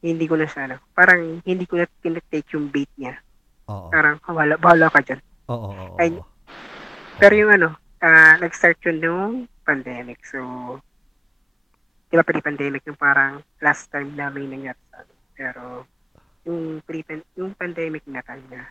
hindi ko na ano, parang hindi ko na tinatake yung bait niya. Oo. Parang, wala, bahala ka dyan. Oo. Oo. Ay, oo. Pero yung ano, ah nag-start yun nung pandemic. So, di ba pre-pandemic yung parang last time na may nangyari sa. Pero, yung, pre yung pandemic na time niya,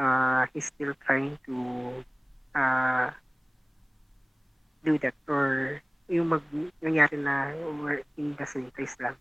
ah he's still trying to ah do that or yung mag nangyari na we're in the same place lang.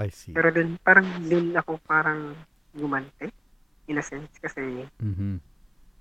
I see. Pero dun, parang dun ako parang gumante in a sense kasi Mhm.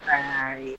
Ay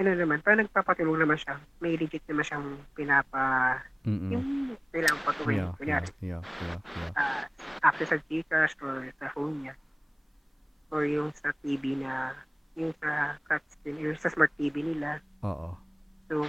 ano naman, parang nagpapatulong naman siya. May legit naman siyang pinapa, Mm-mm. yung kailangan patuloy. Yeah, yeah, Kunyari, yeah, yeah, yeah. ah, access sa Gcash or sa phone niya. Or yung sa TV na, yung sa flat screen, yung sa smart TV nila. Oo. So,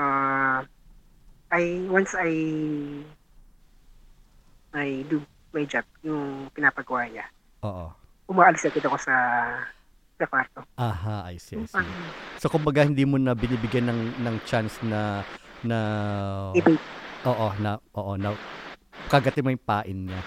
uh, I, once I, I do my job, yung pinapagawa niya, Oo. umaalis agad ako sa, sa kwarto. Aha, I see, I see. So kumbaga hindi mo na binibigyan ng ng chance na na ibig, oo, na oo, na kagatin mo yung pain niya.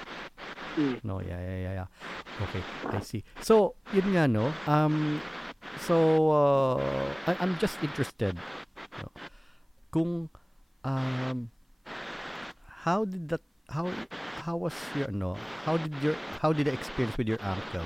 mm, No, yeah, yeah, yeah, yeah. Okay, I see. So, yun nga no. Um so uh, I, I'm just interested no, kung um how did that how how was your no how did your how did the experience with your uncle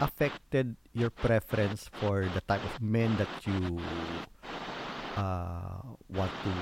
affected your preference for the type of men that you uh, want to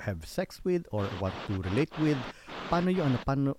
have sex with or want to relate with? Paano yung ano paano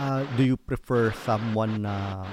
uh, do you prefer someone na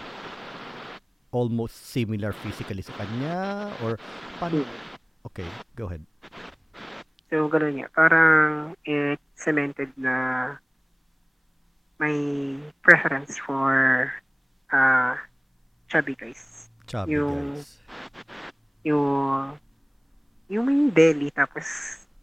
almost similar physically sa kanya or paano? Mm. okay go ahead So, gano'n niya. Parang it cemented na may preference for uh, chubby guys. chubby Yung- guys Yung, yung may belly, tapos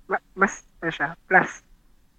ma- mas, ano siya, plus,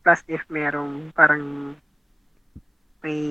plus if merong parang may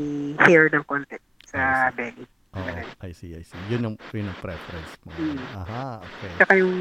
hair ng konti sa belly. Oh I see I see yun ang yun ang preference mo Mm. aha okay Tsaka yung,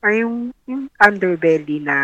ay yung, yung underbelly na,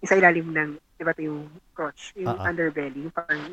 yung sa ilalim ng, di ba ito yung crotch, yung ah. underbelly, yung parang,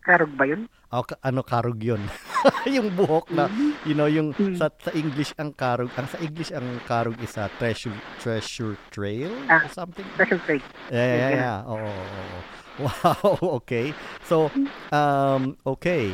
karog ba yun? oh, ka- ano karug yun yung buhok na you know yung Mm. sa sa English ang karug ang sa English ang karug is a treasure treasure trail Ah. or something Special trait. Yeah, yeah, Yeah. yeah. Oo, oo, oo. Wow, okay. So, um, okay.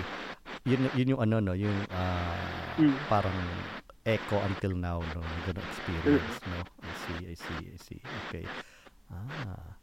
Yun, yun yung ano, no, yung ah, Mm. parang echo until now, no, ganun experience, no. I see, I see, I see. Okay. Ah,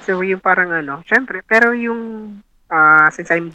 So, yung parang ano, syempre, pero yung, ah since I'm,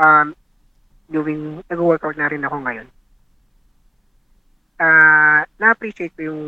um, doing, nag-workout na rin ako ngayon, ah na-appreciate ko yung,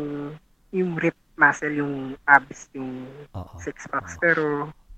yung rip muscle, yung abs, yung oo, six packs, oo. pero,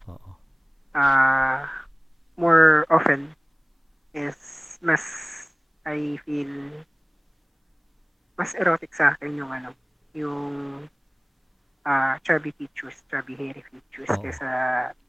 oo. ah more often is mas I feel mas erotic sa akin yung ano yung ah chubby features, chubby hairy features Oo. kaysa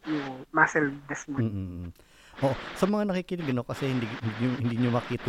yung muscle the smooth. Mm-mm. Oh, sa mga nakikinig no kasi hindi yung hindi niyo makita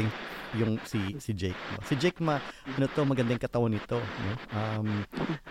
yung, si si Jake. No? Si Jake ma ano to magandang katawan nito, no? Um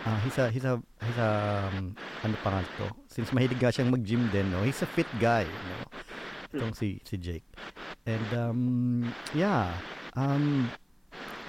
ah, he's a he's a he's a um, ano pangal to? Since mahilig siyang mag-gym din, no? He's a fit guy, no? Itong si si Jake. And um yeah, um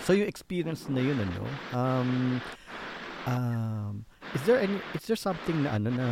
So yung experience na yun ano, um, um, is there any is there something na ano na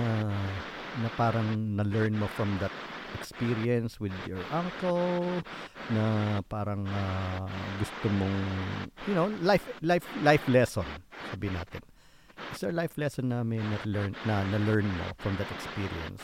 na parang na-learn mo from that experience with your uncle na parang ah, gusto mong you know life life life lesson sabi natin. Is there a life lesson na may na-learn na na-learn mo from that experience?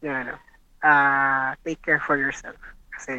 Yung ano, ah take care for yourself. Kasi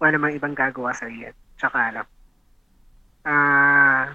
wala namang ibang gagawa sa yan. Tsaka ano, ah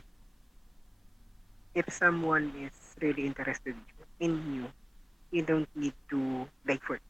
if someone is really interested in you, you don't need to beg for it.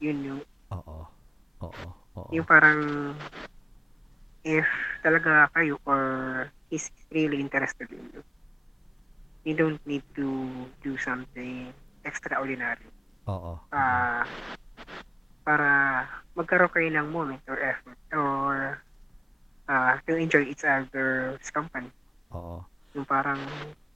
You know, oo oo oo yung parang if talaga kayo or is really interested in you, you don't need to do something extraordinary. oo ah para magkaroon kayo ng moment or effort or ah to enjoy each other's company. oo Yung parang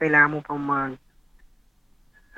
kailangan mo pang mag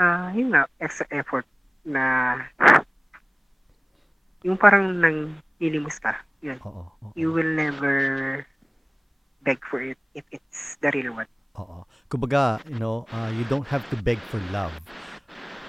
ah yun nga, extra effort na yung parang nang lilimos ka. Yun. oo oo You will never beg for it if it's the real one. Oo. Kumbaga, you know, uh, you don't have to beg for love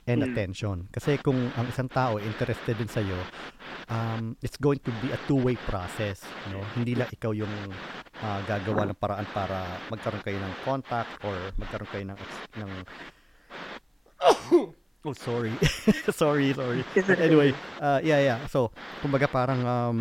and Mm. attention. Kasi kung ang isang tao interested din sa'yo, um, it's going to be a two-way process. No? Hindi lang ikaw yung uh, gagawa ng paraan para magkaroon kayo ng contact or magkaroon kayo ng... ng oh, sorry. sorry, sorry. Anyway, uh, yeah, yeah. So, kumbaga parang um,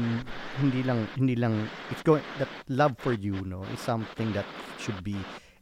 hindi lang hindi lang it's going that love for you, no, is something that should be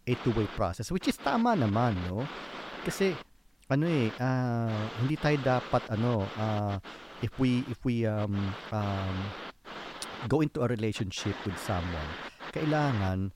a two-way process, which is tama naman, no? Kasi ano eh, ah, hindi tayo dapat ano, ah, if we if we um, um, go into a relationship with someone, kailangan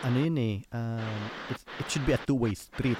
ano yun eh, um, it's, it should be a two-way street.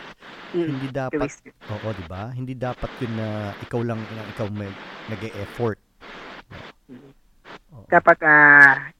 Mm, Hindi dapat it. Oo, 'di ba? Hindi dapat yun na ikaw lang na ikaw may nag-e-effort. Mm. Oo. Dapat ah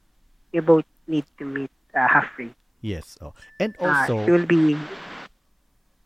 you both need to meet ah, halfway. Yes. Oh. And also, it will be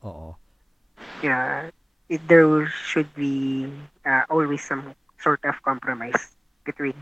oo. It, there should be uh, always some sort of compromise between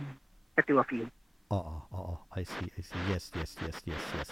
the two of you. Oo, oo. I see, I see. Yes, yes, yes, yes, yes.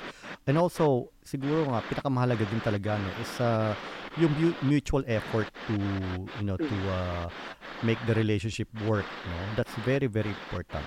And also, siguro nga pinakamahalaga din talaga no is uh, yung mu- mutual effort to, you know, to uh, make the relationship work, no? That's very very important.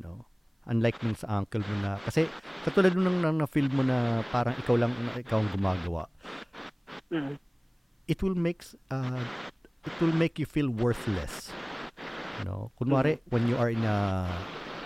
No? Unlike nung sa uncle mo na kasi katulad nung nang na-feel mo na parang ikaw lang ikaw ang gumagawa. Mm. it will make uh, it will make you feel worthless. No, kunwari when you are in a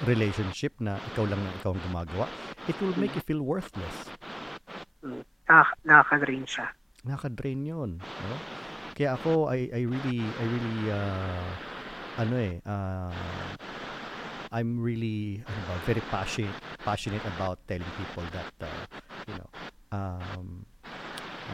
relationship na ikaw lang ang ikaw ang gumagawa, it will make you feel worthless. Ah, nakaka-drain siya. Nakaka-drain 'yon, no? Kaya ako I I really I really uh, ano eh uh, I'm really ano ba, very passionate passionate about telling people that uh, you know um,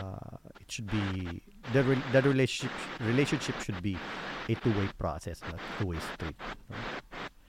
uh, it should be the re- the relationship relationship should be a two-way process not two-way street no?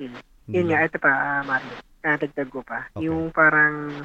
Mm. Hindi Yun nga, ito pa, uh, Mario. Nadagdag ko pa. Okay. Yung parang,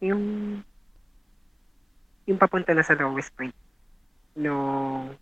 yung, yung papunta na sa lowest point nung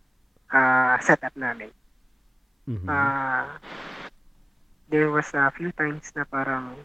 ah, setup namin. Mhm. Ah, there was a few times na parang,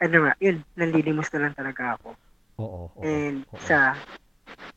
ano nga, yun, nanlilimos na lang talaga ako. Oo oo And oo, siya,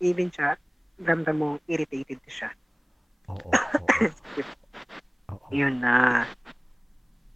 even siya, ramdam mo irritated siya. oo oo oo Yun na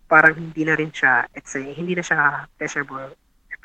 parang hindi na rin siya, it's a, hindi na siya pleasurable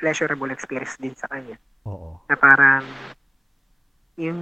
pleasurable experience din sa kanya. oo Na parang yung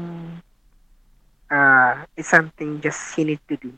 uh, it's something just he need to do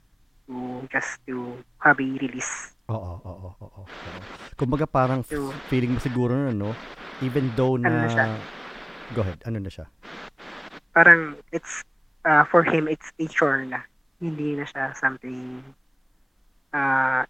to just to have a release. Oo oo oo oo kumbaga parang feeling mo siguro na no even though na Ano na siya? go ahead ano na siya Parang it's uh, for him it's a chore na. Hindi na siya something uh,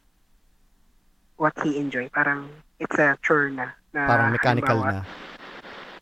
what he enjoy. Parang it's a chore na. na parang mechanical na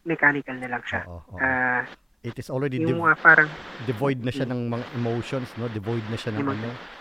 Mechanical na lang siya. oo oo Ah, it is already yung dev- mga parang devoid na siya ng mga emotions no devoid na siya ng Emotion. ano Mm.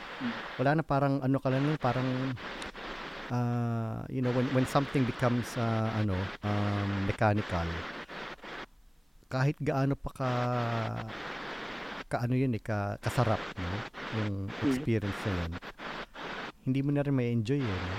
Wala na parang ano ka lang parang ah, you know when when something becomes ah, ano um, mechanical kahit gaano pa ka kaano yun eh ka, kasarap no yung Mm. experience na yun hindi mo na rin may enjoy eh. No?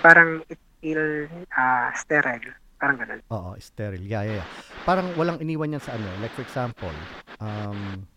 Parang it feel uh, sterile. Parang ganun. Oo, sterile. Yeah, yeah, yeah. Parang walang iniwan yan sa ano. Like for example, um,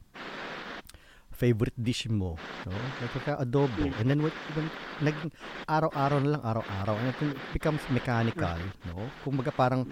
favorite dish mo, no? Like ka adobo. Mm. And then when naging araw-araw na lang, araw-araw. And it becomes mechanical, no? Kumbaga parang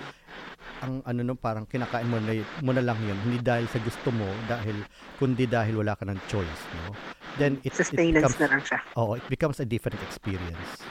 ang ano no parang kinakain mo na mo na lang yun hindi dahil sa gusto mo dahil kundi dahil wala ka ng choice no then it, it Sustenance becomes na lang siya. oh it becomes a different experience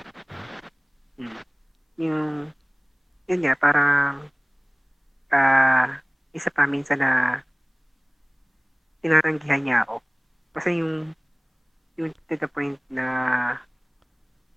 Mm. Yung, yun nga, parang, ah, isa pa minsan na tinatanggihan niya ako. Kasi yung, yung to the point na,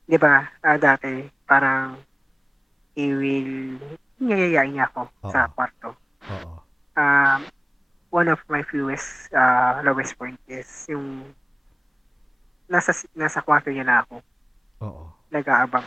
di ba, ah, dati, parang, he will, niyayayain niya ako Oo. sa kwarto. oo Um, one of my fewest, uh, lowest point is yung, nasa, nasa kwarto niya na ako oo nag-aabang.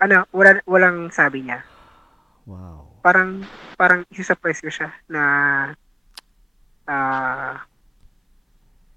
Ano, wala, walang sabi niya. wow Parang, parang isusurprise ko siya na, ah,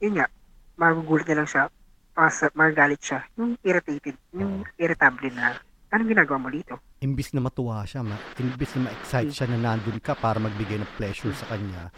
yun nga, magugulat na lang siya, pas, magagalit siya, yung irritated, yung irritable na, anong ginagawa mo dito? imbis na matuwa siya ma, imbis na ma-excite Hmm. siya na nandun ka para magbigay ng pleasure sa kanya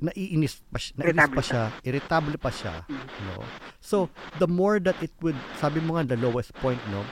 naiinis pa siya, naiinis Irritable pa siya, irritable pa siya, Hmm. no? So, the more that it would, sabi mo nga, the lowest point, no?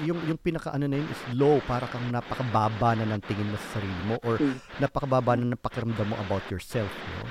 Yung, yung pinaka ano na yun is low, para kang napakababa na ng tingin mo sa sarili mo or Hmm. napakababa na ng pakiramdam mo about yourself, no?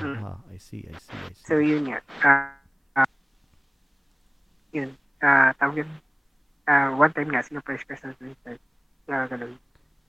Hmm. Ah, I see, I see, I see. So, yun nga, ah, ah, yun, ah, tawag yun, ah, one time nga, sinurprise ko sa Twitter, na ganun.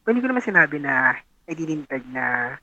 Pwede ko naman sinabi na, I didn't beg na,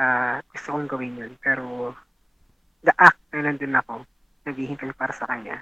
ah, gusto kong gawin yun, pero, the act na nandun ako, naghihintay para sa kanya,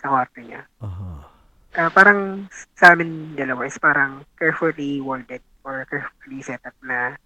sa kwarto niya. Aha. Ah, parang sa amin dalawa is parang carefully worded or carefully set up na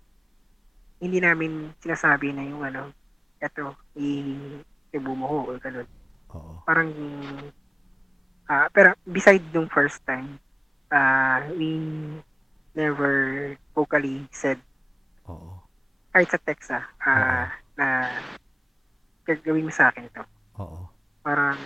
hindi namin sinasabi na yung ano, eto, ko or ganun. Oo. Parang, ah pero beside nung first time, ah we never vocally said, Oo. kahit sa text ah, ah, na gagawin mo sa akin ito. Oo. Parang,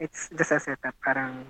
it's just a setup. Parang,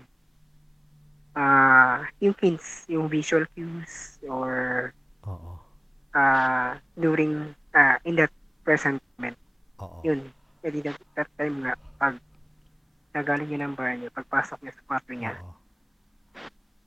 ah yung hints, yung visual cues, or Oo. Ah during, ah in that present moment, Oo. yun. Kasi that, that time nga, pag nagaling niya ng bar niya, pagpasok niya sa kwarto niya,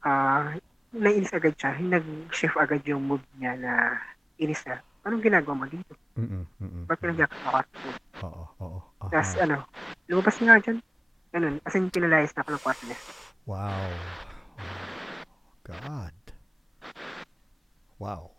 ah nainis agad siya, nag-shift agad yung mood niya na inis na. Anong ginagawa mo dito? Mm-mm, mm-mm. Ba't pinagyak ka sa kwarto? Oo, oo. Aha. Tapos ano, lumabas nga dyan. Ganun. As in, pinalayas na ako ng kwarto niya. Wow. God. Wow.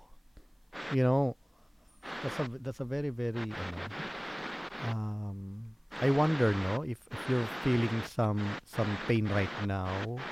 You know, that's a that's a very very ano, um I wonder no if, if you're feeling some some pain right now,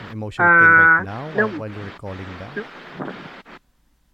emotional pain right Ah, now no. while, while you're recalling that.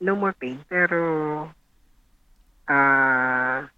no more pain, pero ah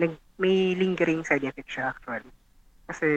nag may lingering side effect siya actually. Kasi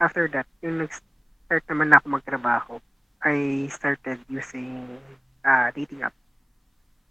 after that, yung nag-start naman na ako magtrabaho, I started using ah dating app.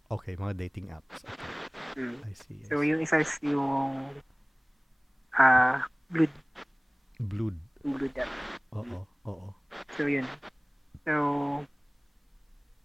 Okay, mga dating apps. Okay, Mm. I see. I So see. yung isa is yung ah Blood, Blood. Blood app. Oo, oo. So, yun. So,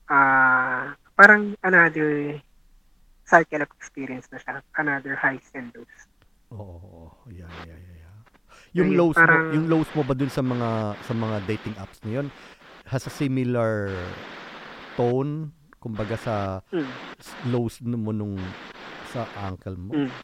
ah parang another cycle of experience na siya. Another highs and lows. Oo, oo. Yeah, yeah, yeah, yeah. Yung Ayun, lows parang- mo, yung lows mo ba dun sa mga sa mga dating apps na yun has a similar tone kumbaga sa Mm. lows mo nung sa ankle mo? Mm.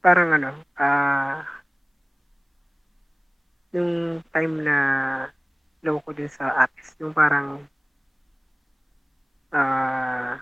Parang ano, ah nung time na low ko dun sa apps, yung parang ah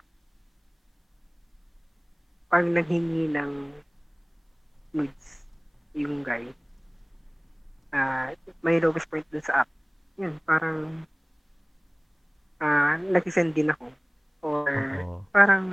pag naghingi ng nudes yung guy, ah may lowest point dun sa app. Yun, parang ah nag-send din ako. Or Oo. parang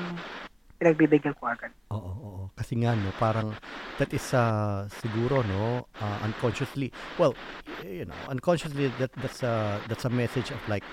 pinagbibigyan ko agad. Oo, oo. Kasi nga no, parang that is uh, siguro no, uh, unconsciously. Well, you know, unconsciously that that's a that's a message of like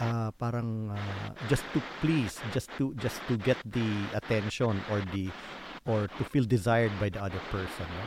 uh, parang uh, just to please, just to just to get the attention or the or to feel desired by the other person, no?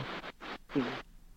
Mm.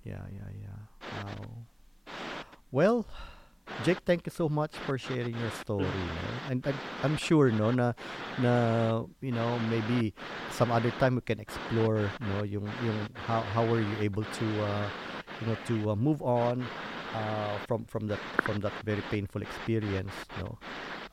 Yeah, yeah, yeah. Wow. Well, Jake, thank you so much for sharing your story. No? And I'm, I'm sure, no, na, na, you know, maybe some other time we can explore, no, yung, yung how, how were you able to, uh, you know, to uh, move on uh, from from that from that very painful experience, no.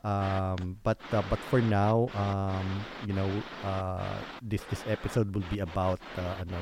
Um, but uh, but for now, um, you know, uh, this this episode will be about, uh, ano,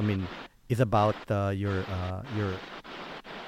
I mean, is about uh, your uh, your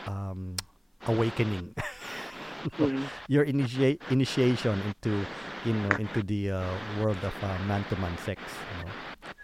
um, awakening Mm. your initiate initiation into you know into the uh, world of uh, man to man sex you know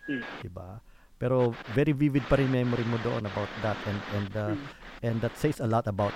Mm. diba pero very vivid pa rin memory mo doon about that and and uh, Mm. and that says a lot about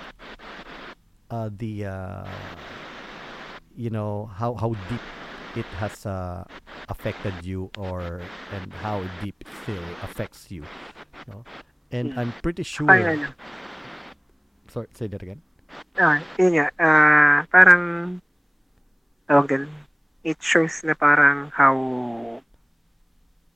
uh, the uh, you know how how deep it has uh, affected you or and how deep it still affects you you know? and Mm. I'm pretty sure Parang ano, sorry say that again ah, yun nga, ah, parang, tawag din, it shows na parang how,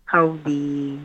how the,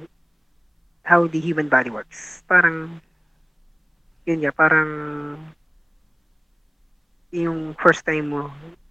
how the human body works. Parang, yun nga, parang, yung first time mo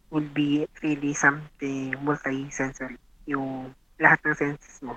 will be really something multi-sensory. Yung lahat ng senses mo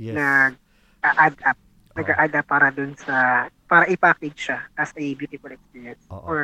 yes nag-add up. Up para dun sa, para i-package siya as a beautiful experience. Oo. Or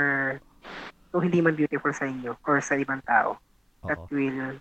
kung hindi man beautiful sa inyo or sa ibang tao, that Oo. will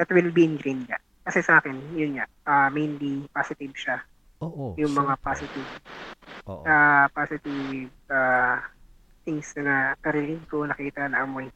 that will be ingrained nga. Kasi sa akin, yun nga, ah, mainly positive siya. Oo, yung mga positive Oo. ah positive ah, things na narinig ko, nakita, naamoy.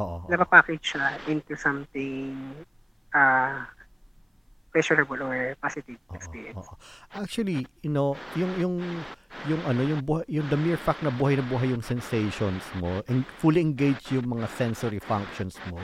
Oo. oo. Napapackage siya into something ah pleasurable or positive Oo, experience. oo. Actually, you know, yung yung yung ano, yung buhay, yung the mere fact na buhay na buhay yung sensations mo, and fully engaged yung mga sensory functions mo.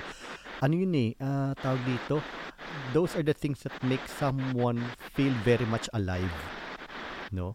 Ano yun eh, ah, tawag dito, those are the things that make someone feel very much alive. No?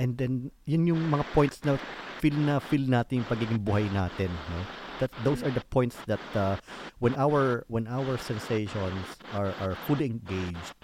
And then, yun yung mga points na feel na feel natin yung pagiging buhay natin, no? That those are the points that uh, when our when our sensations are are fully engaged,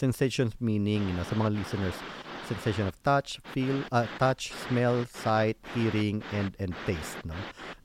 sensations meaning, you know, sa mga listeners, sensation of touch, feel, uh, touch, smell, sight, hearing, and and taste, no?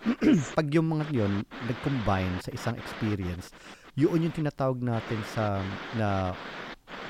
Pag yung mga yun nag-combine sa isang experience, yun yung tinatawag natin sa na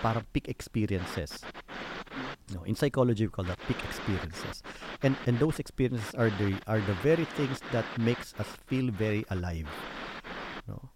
parang peak experiences. No, in psychology we call that peak experiences. And and those experiences are the are the very things that makes us feel very alive. No.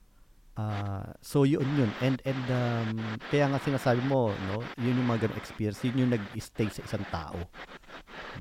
Ah, so yun yun. And and um, kaya nga sinasabi mo, no, yun yung mga ganung experience, yun yung nag-stay sa isang tao.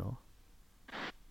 No.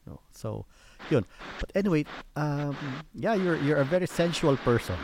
No. So, yun. But anyway, um, yeah, you're you're a very sensual person.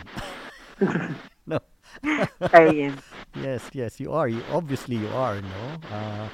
no. Ayun. Yes, yes, you are. You obviously you are, no? Uh,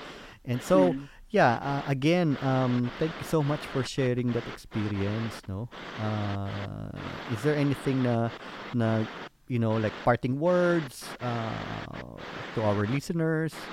and so yeah, uh, again, um, thank you so much for sharing that experience, no? Uh, is there anything na na you know, like parting words uh, to our listeners?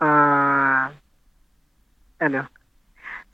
Ah, ano,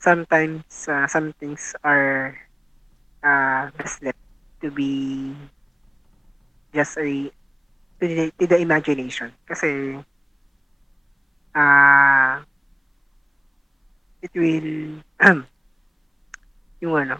sometimes uh, some things are uh, best left to be just a to the, to the imagination kasi ah it will yung ano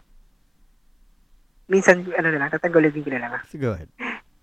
minsan ano na lang tatanggalin ko na lang ah. So go ahead.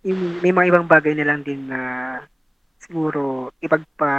yung may mga ibang bagay na lang din na siguro ipagpa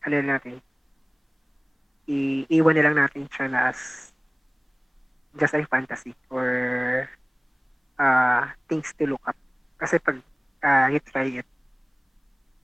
ano na natin i- iwan na lang natin siya na as just a fantasy or uh, things to look up kasi pag uh, you try it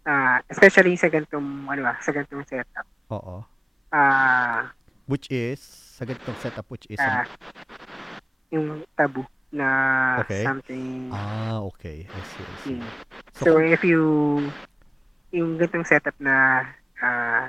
uh, especially sa ganitong ano ba, sa ganitong setup Oo. ah Which is sa ganitong setup which is ah, yung tabu na Okay. something ah okay. I see. I see. Mm. So, So, if you, yung ganitong setup na uh,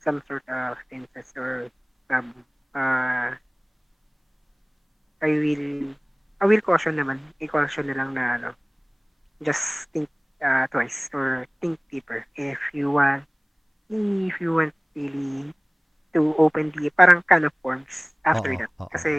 some sort of incest or taboo, uh, I will, I will caution naman, i-caution na lang na ano, just think uh, twice or think deeper if you want, if you want really to open the parang can of worms after Oo, that. oo. Kasi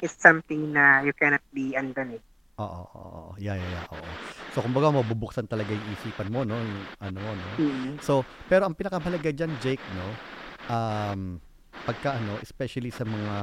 it's something na you cannot be undone eh. Oo, oo. Yeah, yeah, yeah. Oo. So, kumbaga, mabubuksan talaga yung isipan mo, no? Yung, ano, no? Mm. So, pero ang pinakamahalaga dyan, Jake, no? Um, pagka, ano, especially sa mga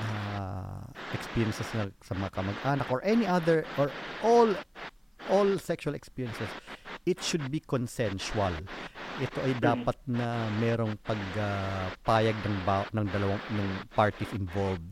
ah, experiences na sa mga kamag-anak or any other, or all, all sexual experiences, it should be consensual. Ito ay Mm. dapat na merong pagpayag ng, ba- ng dalawang ng parties involved.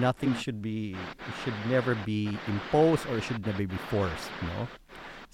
Nothing Mm. should be, should never be imposed or should never be forced, no?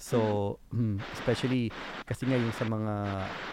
So, mm, especially kasi nga yung sa mga,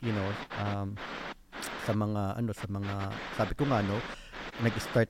you know, um, sa mga, ano, sa mga, sabi ko nga, no, nag-start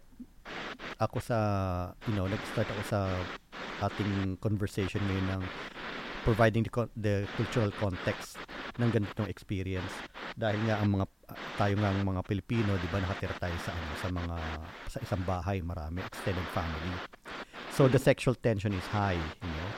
ako sa, you know, nag-start ako sa ating conversation ngayon ng providing the, the cultural context ng ganitong experience dahil nga ang mga tayo nga ang mga Pilipino, 'di ba, nakatira tayo sa ano, sa mga sa isang bahay, marami extended family. So the sexual tension is high, you know.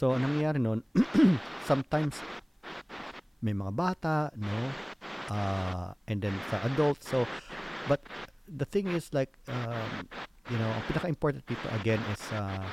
So anong nangyayari noon, sometimes may mga bata, no? Uh, and then sa adults. So but the thing is like um, you know, ang pinaka-important dito again is uh,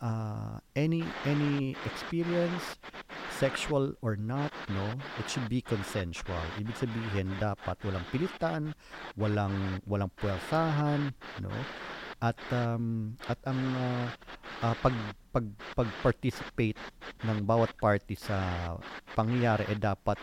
uh, any any experience sexual or not no it should be consensual ibig sabihin dapat walang pilitan walang walang puwersahan no at um, at ang uh, uh, pag pag pag-participate ng bawat party sa pangyayari eh dapat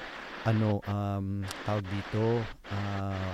ano um tawag dito uh,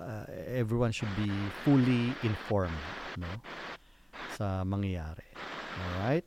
uh, everyone should be fully informed no sa mangyayari. Alright?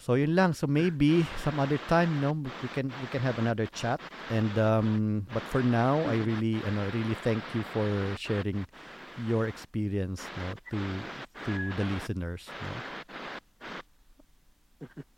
So yun lang. So maybe some other time no we can we can have another chat. And um but for now I really ano really thank you for sharing your experience no to to the listeners no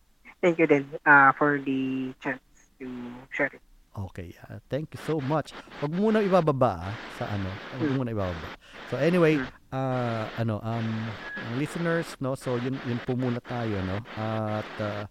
Thank you din uh, for the chance to share it. Okay, yeah. Thank you so much. Huwag mo muna ibababa ah, sa ano. Huwag mo muna ibababa. So anyway, uh, ano um listeners no, so yun yun po muna tayo no. At uh,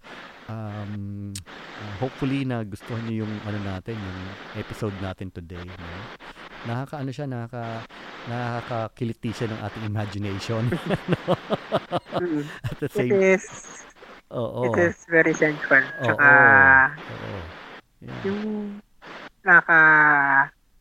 um uh, hopefully na gustuhan niyo yung ano natin, yung episode natin today, no. Nakaka ano siya, nakaka nakakakiliti siya ng ating imagination. no? Mm. At the It same is Oo. it is very sensual. Oo. Tsaka Oo. Yeah. yung naka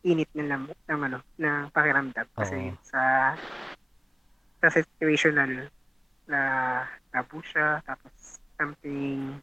init na ng, ng ano ng pakiramdam kasi Oo. sa sa situational na tabu siya tapos something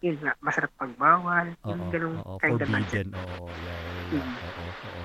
yun nga masarap pagbawal yung Oo, ganung oo, kind of mindset. Oo, yeah, yeah, yeah. Mm. Oo, oo.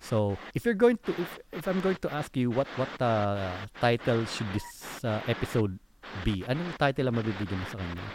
So, if you're going to if, if I'm going to ask you what what uh, title should this uh, episode be? Anong title ang mabibigyan mo sa kanya?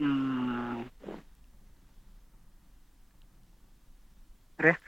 mm, ref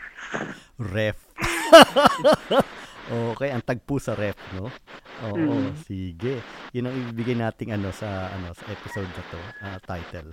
Ref. okay, ang tagpo sa ref, no? Oo, Mm. sige. Yun ang ibibigay nating ano sa ano sa episode na to, uh, title.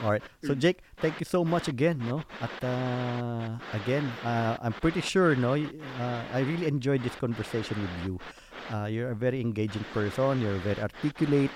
Alright. So Mm. Jake, thank you so much again, no? At uh, again, uh, I'm pretty sure, no, uh, I really enjoyed this conversation with you. Uh, you're a very engaging person. You're very articulate.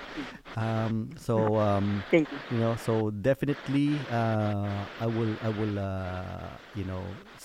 Um, so um, thank you you know so definitely uh, i will i will uh, you know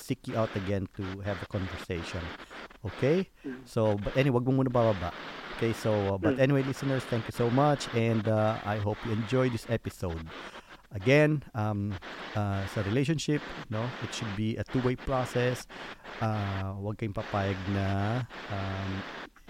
seek you out again to have a conversation okay? Mm. so but anyway wag mo muna bababa okay? So uh, but Mm. anyway listeners thank you so much and uh, i hope you enjoy this episode. Again um uh, sa relationship no? It should be a two-way process. Uh, wag kayong papayag na um,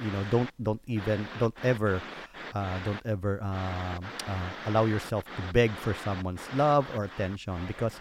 you know don't don't even don't ever uh, don't ever um, uh, allow yourself to beg for someone's love or attention because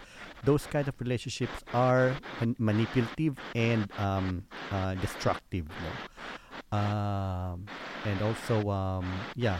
those kind of relationships are man- manipulative and um, uh, destructive um, and also um, yeah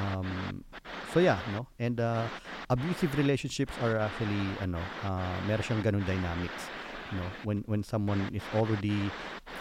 um, so yeah no? And uh, abusive relationships are actually ano uh, meron siyang ganun dynamics no? When when someone is already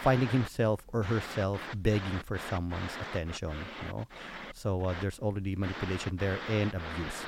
finding himself or herself begging for someone's attention no? So uh, there's already manipulation there and abuse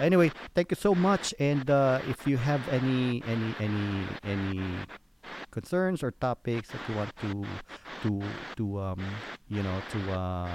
anyway thank you so much and uh, if you have any any any any concerns or topics that you want to to to um you know to uh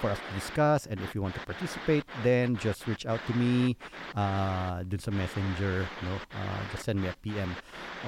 for us to discuss. And if you want to participate, then just reach out to me uh, dun sa messenger. No? Uh, just send me a PM.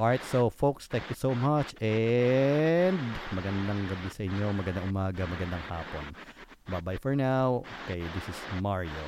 Alright, so folks, thank you so much. And magandang gabi sa inyo, magandang umaga, magandang hapon. Bye-bye for now. Okay, this is Mario.